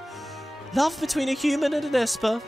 Love between a human and an Esper.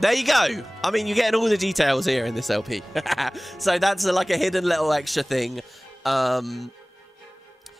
There you go. I mean, you're getting all the details here in this LP. so that's like a hidden little extra thing. Um,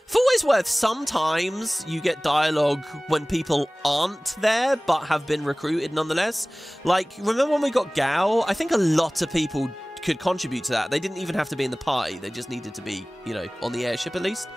for what it's worth, sometimes you get dialogue when people aren't there but have been recruited nonetheless. Like, remember when we got Gau? I think a lot of people could contribute to that. They didn't even have to be in the party. They just needed to be, you know, on the airship at least.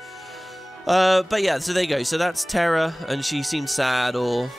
Uh, but yeah, so there you go. So that's Terra, and she seems sad or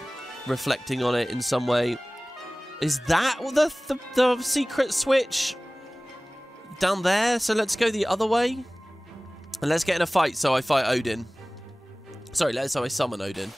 reflecting on it in some way. Is that the, the, the secret switch down there? So let's go the other way. And let's get in a fight so I fight Odin. Sorry, let's so I summon Odin.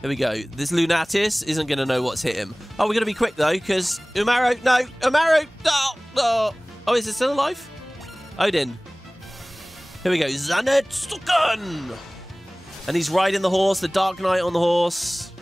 Here we go. This Lunatis isn't going to know what's hit him. Oh, we're going to be quick, though, because Umaro... No! Umaro! No! Oh. oh, is it still alive? Odin. Here we go. Zanetsuken! And he's riding the horse, the Dark Knight on the horse.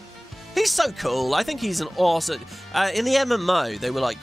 He's so cool. I think he's an awesome... Uh, in the MMO, they were like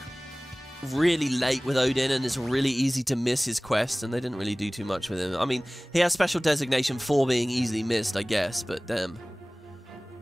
really late with Odin and it's really easy to miss his quest and they didn't really do too much with him. I mean, he has special designation for being easily missed, I guess, but damn.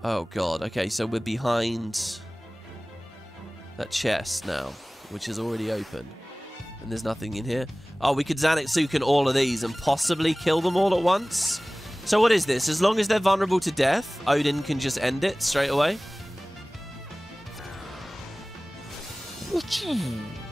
Oh god, okay, so we're behind that chest now, which is already open. And there's nothing in here. Oh, we could Zanetsuken all of these and possibly kill them all at once? So what is this? As long as they're vulnerable to death, Odin can just end it straight away?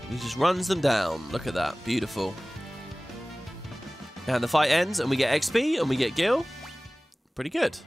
He just runs them down. Look at that. Beautiful. And the fight ends, and we get XP, and we get Gil. Pretty good.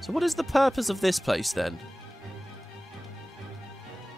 So what is the purpose of this place, then?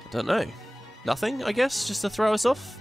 I don't know. Nothing, I guess? Just to throw us off?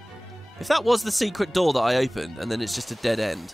If that was the secret door that I opened, and then it's just a dead end,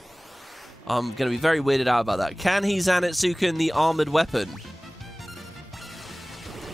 I'm going to be very weirded out about that. Can he Zanetsuken the armored weapon?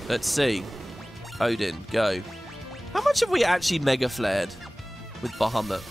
Let's see. Odin, go. How much have we actually mega flared with Bahamut?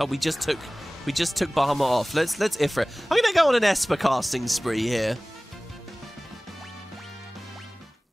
Oh, we just took we just took Bahamut off. Let's let's Ifrit. I'm gonna go on an Esper casting spree here.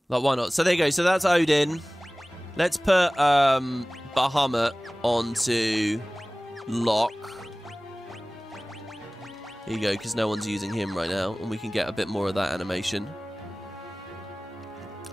Like why not? So there you go. So that's Odin. Let's put um Bahamut onto Locke. Here you go, because no one's using him right now, and we can get a bit more of that animation.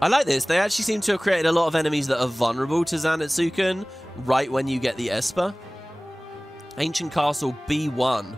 I like this. They actually seem to have created a lot of enemies that are vulnerable to Zanetsuken right when you get the Esper. Ancient Castle B1.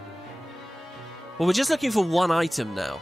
Well, we're just looking for one item now.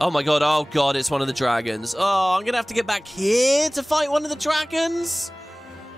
Oh my god, oh god, it's one of the dragons. Oh, I'm to have to get back here to fight one of the dragons?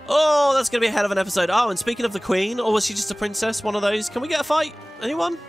Oh, that's to be a hell of an episode. Oh, and speaking of the queen, or was she just a princess? One of those. Can we get a fight? Anyone?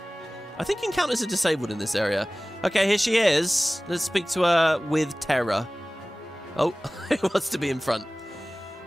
I think encounters are disabled in this area. Okay, here she is. Let's speak to her with Terra. Oh, it wants to be in front.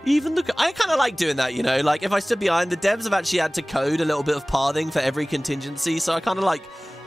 Even the... I kind of like doing that, you know? Like, if I stood behind, the devs have actually had to code a little bit of pathing for every contingency, so I kind of like...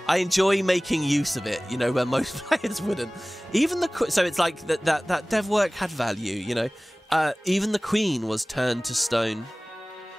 I enjoy making use of it, you know, where most players wouldn't. Even the... So it's like that, that, that dev work had value, you know? Uh, even the queen was turned to stone.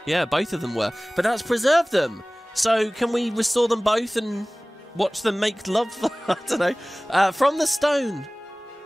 Yeah, both of them were. But that's preserved them. So can we restore them both and watch them make love? I don't know. Uh, from the stone.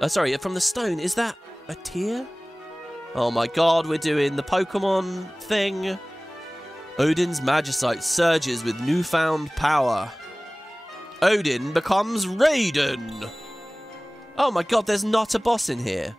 Uh, sorry, from the stone. Is that a tear? Oh my god, we're doing the Pokemon thing. Odin's Magicite surges with newfound power. Odin becomes Raiden. Oh my god, there's not a boss in here.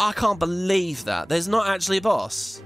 I can't believe that. There's not actually a boss.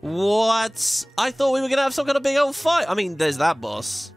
What? I thought we were going to have some kind of big old fight. I mean, there's that boss.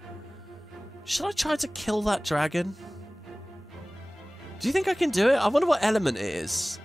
Should I try to kill that dragon? Do you think I can do it? I wonder what element it is.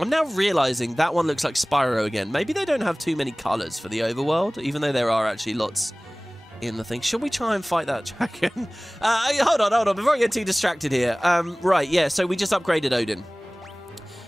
I'm now realizing that one looks like Spyro again. Maybe they don't have too many colors for the overworld, even though there are actually lots in the thing. Should we try and fight that dragon? Uh, hold on, hold on. Before I get too distracted here. Um, right, yeah, so we just upgraded Odin.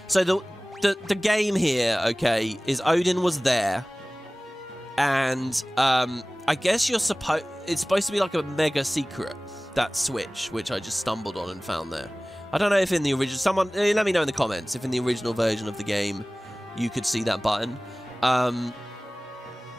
So the, the, the game here, okay, is Odin was there. And um, I guess you're supposed... It's supposed to be like a mega secret that switch, which I just stumbled on and found there. I don't know if in the original... Someone, eh, let me know in the comments if in the original version of the game you could see that button. Um,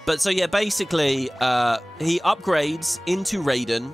but so, yeah, basically, uh, he upgrades into Raiden.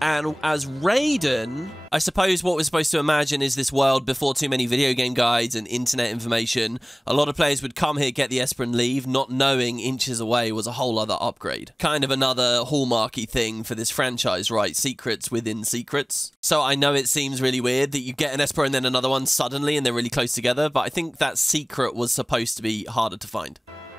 And as Raiden, I suppose what we're supposed to imagine is this world before too many video game guides and internet information. A lot of players would come here, get the Esper and leave, not knowing inches away was a whole other upgrade. Kind of another hallmarky thing for this franchise, right? Secrets within secrets. So I know it seems really weird that you get an Esper and then another one suddenly and they're really close together, but I think that secret was supposed to be harder to find.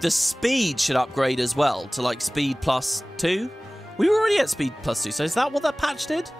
The speed should upgrade as well to like speed plus two. We were already at speed plus two, so is that what that patch did?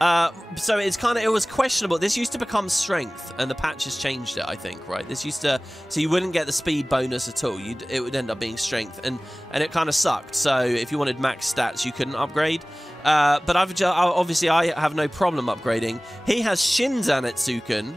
Uh, so it's kind of, it was questionable. This used to become strength, and the patch has changed it, I think, right? This used to, so you wouldn't get the speed bonus at all. You'd, it would end up being strength, and, and it kind of sucked. So if you wanted max stats, you couldn't upgrade. Uh, but I've obviously, I have no problem upgrading. He has Shin Zanetsuken,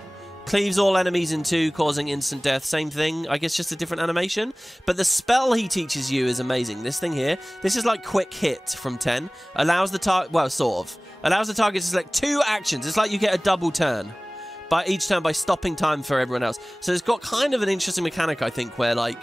cleaves all enemies in two, causing instant death. Same thing, I guess just a different animation. But the spell he teaches you is amazing. This thing here, this is like quick hit from 10. Allows the target, well, sort of. Allows the target to select two actions. It's like you get a double turn. By each turn by stopping time for everyone else. So it's got kind of an interesting mechanic, I think, where like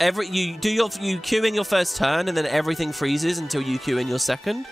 every you do your you queue in your first turn and then everything freezes until you queue in your second.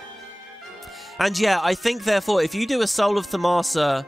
And yeah, I think therefore if you do a Soul of Thamasa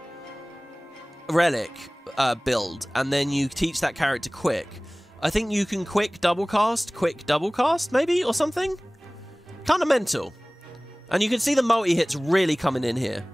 relic uh, build and then you teach that character quick, I think you can quick double cast, quick double cast maybe or something. Kind of mental. And you can see the multi-hits really coming in here.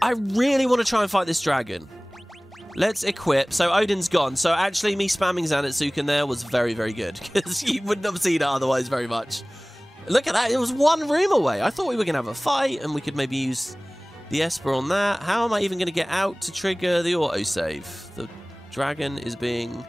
I really want to try and fight this dragon. Let's equip. So Odin's gone. So actually me spamming Zanetsuken there was very, very good. Because you wouldn't have seen it otherwise very much. Look at that. It was one room away. I thought we were going to have a fight and we could maybe use the Esper on that. How am I even going to get out to trigger the autosave? The dragon is being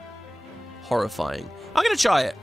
horrifying. I'm going to try it.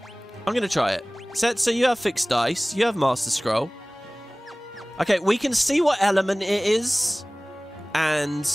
I'm going to try it. Set, so you have fixed dice. You have Master Scroll. Okay, we can see what element it is. And...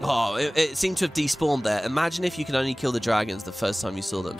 Oh, it, it seemed to have despawned there. Imagine if you could only kill the dragons the first time you saw them.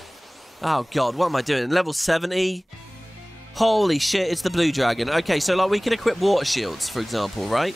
Oh, God, what am I doing? Level 70? Holy shit, it's the blue dragon. Okay, so, like, we can equip water shields, for example, right?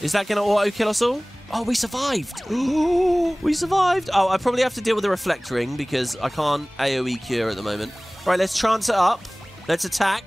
Is that going to auto-kill us all? Oh, we survived. we survived. Oh, I probably have to deal with the reflect ring because I can't AoE cure at the moment. Right, let's trance it up. Let's attack.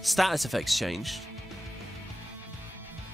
Status effects changed.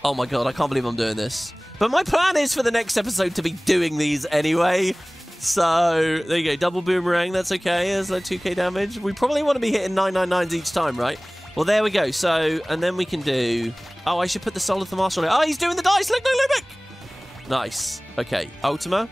Oh my god, I can't believe I'm doing this. But my plan is for the next episode to be doing these anyway. So, there you go. Double boomerang, that's okay. There's like 2k damage. We probably want to be hitting 999s each time, right? Well, there we go. So, and then we can do... Oh, I should put the Soul of Thamasa on it. Oh, he's doing the dice. Look, look, look, look. Nice. Okay, Ultima.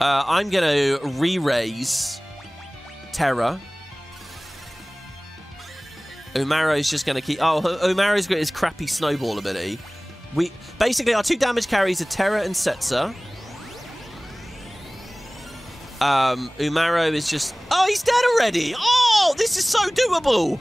Uh, I'm going to re-raise Terra. is just going to keep... Oh, Umaro's got his crappy snowball ability. We Basically, our two damage carries are Terra and Setzer. Um, Umaro is just... Oh, he's dead already! Oh, this is so doable!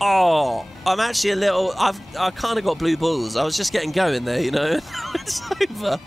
Oh, I'm actually a little... I've I kind of got blue balls. I was just getting going there, you know? it's over.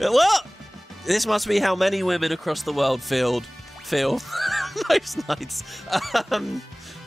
Well, this must be how many women across the world feel. Feel. Most nights. Um,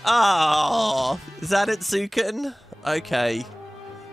oh, Zanetsuken? Okay.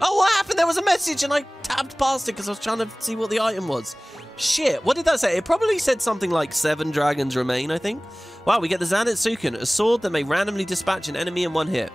Oh, what happened? There was a message and I tabbed past it because I was trying to see what the item was. Shit, what did that say? It probably said something like seven dragons remain, I think. Wow, we get the Zanetsuken, a sword that may randomly dispatch an enemy in one hit.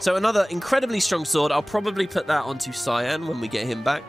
So another incredibly strong sword. I'll probably put that onto Cyan when we get him back.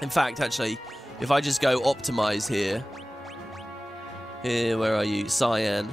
In fact, actually, if I just go optimize here. Here, where are you? Cyan.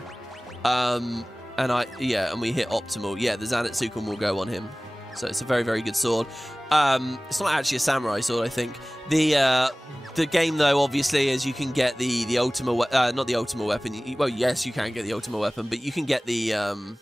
Um, and I, yeah, and we hit optimal. Yeah, the Zanetsuken will go on him. So it's a very, very good sword. Um, it's not actually a samurai sword, I think. The uh, the game, though, obviously, is you can get the the ultimate, uh, not the ultimate weapon. Well, yes, you can get the ultimate weapon, but you can get the um,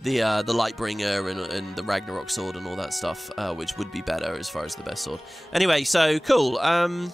the uh, the Lightbringer and, and the Ragnarok sword and all that stuff, uh, which would be better as far as the best sword. Anyway, so cool. Um,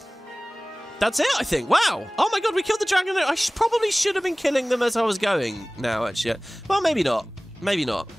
that's it, I think. Wow. Oh my god, we killed the dragon. I sh probably should have been killing them as I was going now, actually. Well, maybe not. Maybe not.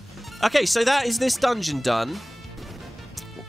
Okay, so that is this dungeon done.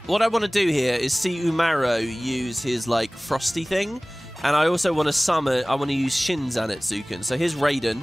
What I want to do here is see Umaro use his, like, frosty thing. And I also want to summon... I want to use Shin Zanetsuken. So here's Raiden.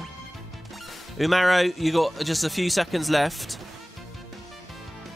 Umaro, you got just a few seconds left.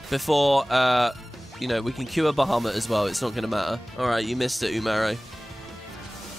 Before, uh, you know, we can cure Bahamut as well. It's not going to matter. Alright, you missed it, Umaro.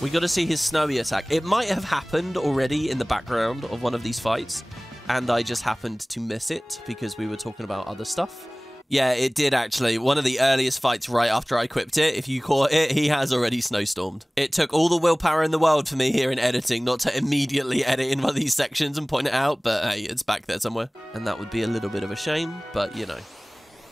We got to see his snowy attack. It might have happened already in the background of one of these fights and I just happened to miss it because we were talking about other stuff. Yeah, it did actually. One of the earliest fights right after I equipped it, if you caught it, he has already snowstormed. It took all the willpower in the world for me here in editing not to immediately edit in one of these sections and point it out, but hey, it's back there somewhere. And that would be a little bit of a shame, but you know.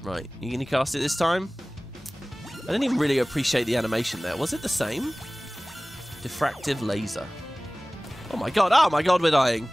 Right, you gonna cast it this time? I didn't even really appreciate the animation there. Was it the same? Diffractive laser. Oh my god, oh my god, we're dying.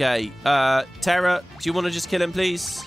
Okay, uh, Terra, do you want to just kill him, please?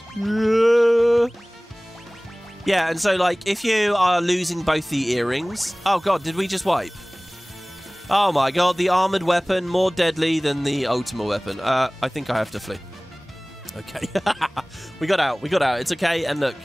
Yeah. And so, like, if you are losing both the earrings... Oh god, did we just wipe? Oh my god, the armored weapon more deadly than the ultimate weapon. Uh, I think I have to flee. Okay. we got out. We got out. It's okay. And look,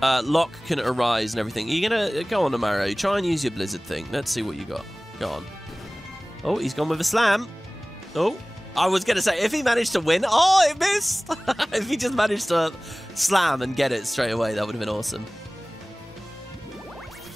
uh, Locke can arise and everything. You're going to go on, Umaro. Try and use your blizzard thing. Let's see what you got. Go on. Oh, he's gone with a slam. Oh, I was going to say, if he managed to win... Oh, it missed! if he just managed to slam and get it straight away, that would have been awesome.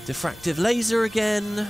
Diffractive laser again.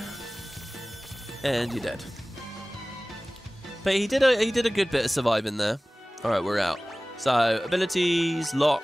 and you're dead. But he did a he did a good bit of surviving there. All right, we're out. So abilities, Locke.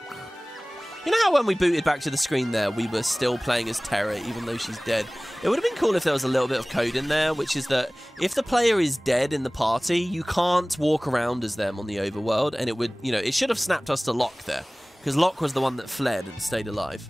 You know how when we booted back to the screen there, we were still playing as Terra, even though she's dead? It would have been cool if there was a little bit of code in there, which is that if the player is dead in the party, you can't walk around as them on the overworld, and it would, you know, it should have snapped us to Locke there, because Locke was the one that fled and stayed alive.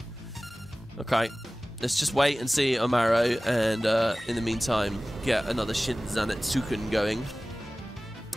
Okay, let's just wait and see Umaro, and uh, in the meantime, get another Shin Zanetsuken going.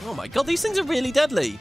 Oh my god, these things are really deadly.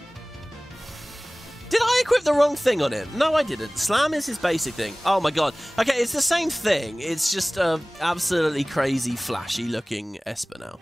Did I equip the wrong thing on him? No, I didn't. Slam is his basic thing. Oh my god. Okay, it's the same thing. It's just a absolutely crazy, flashy looking Esper now.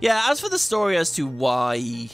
Yeah, as for the story as to why...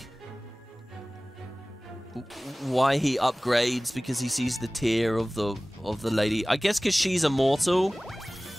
Why he upgrades because he sees the tear of the of the lady. I guess because she's immortal.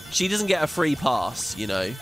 She doesn't get a free pass, you know.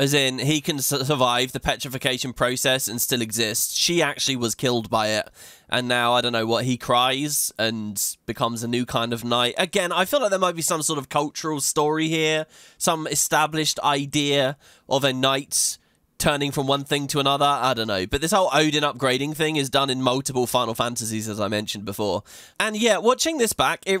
As in, he can survive the petrification process and still exist. She actually was killed by it. And now, I don't know what, he cries and becomes a new kind of knight. Again, I feel like there might be some sort of cultural story here. Some established idea of a knight turning from one thing to another. I don't know. But this whole Odin upgrading thing is done in multiple Final Fantasies, as I mentioned before. And yeah, watching this back, it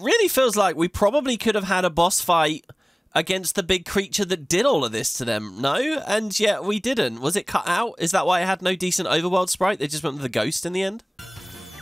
really feels like we probably could have had a boss fight against the big creature that did all of this to them. No? And yet we didn't. Was it cut out? Is that why it had no decent overworld sprite? They just went with the ghost in the end?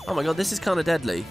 Oh my god, this is kind of deadly.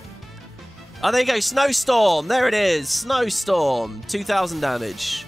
Oh, there you go. Snowstorm. There it is. Snowstorm. 2,000 damage.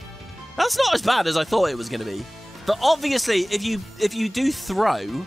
That's not as bad as I thought it was going to be. But obviously, if you if you do throw,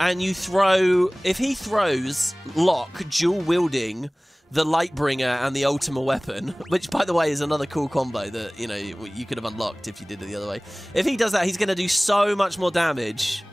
and you throw... If he throws Locke dual wielding the Lightbringer and the Ultima Weapon, which, by the way, is another cool combo that, you know, you could have unlocked if you did it the other way. If he does that, he's going to do so much more damage.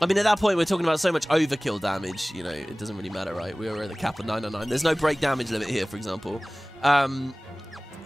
I mean, at that point, we're talking about so much overkill damage, you know, it doesn't really matter, right? We were at the cap of 999. There's no break damage limit here, for example. Um,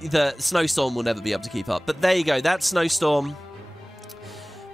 the Snowstorm will never be able to keep up. But there you go, that's Snowstorm.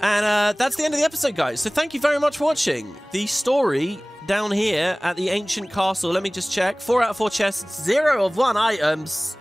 And uh, that's the end of the episode, guys. So thank you very much for watching. The story down here at the ancient castle. Let me just check. Four out of four chests, zero of one items.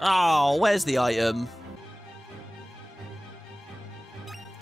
Oh, where's the item?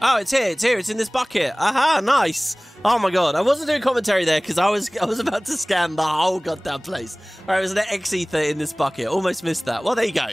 Oh, it's here. It's here. It's in this bucket. Aha, nice. Oh my god, I wasn't doing commentary there because I was I was about to scan the whole goddamn place. All right, there's an X ether in this bucket. Almost missed that. Well, there you go.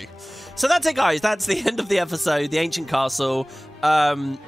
So that's it, guys. That's the end of the episode. The ancient castle. Um,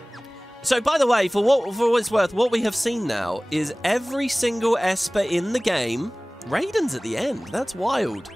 so, by the way, for what for what it's worth, what we have seen now is every single Esper in the game. Raiden's at the end. That's wild.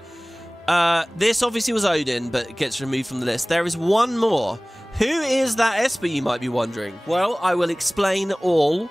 Uh, this obviously was Odin, but gets removed from the list. There is one more. Who is that Esper, you might be wondering? Well, I will explain all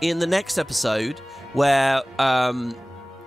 in the next episode, where um,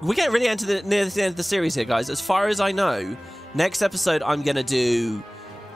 we get really into the, near the end of the series here, guys. As far as I know, next episode I'm going to do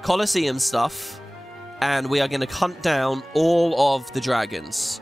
Colosseum stuff, and we are going to hunt down all of the dragons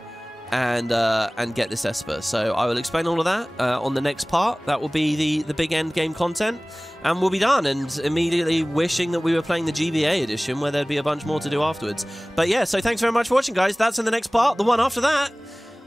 and uh, and get this Esper. So I will explain all of that uh, on the next part. That will be the, the big end game content, and we'll be done. And immediately wishing that we were playing the GBA edition, where there'd be a bunch more to do afterwards. But yeah, so thanks very much for watching, guys. That's in the next part. The one after that,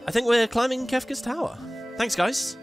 I think we're climbing Kefka's tower. Thanks, guys.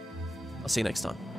I'll see you next time.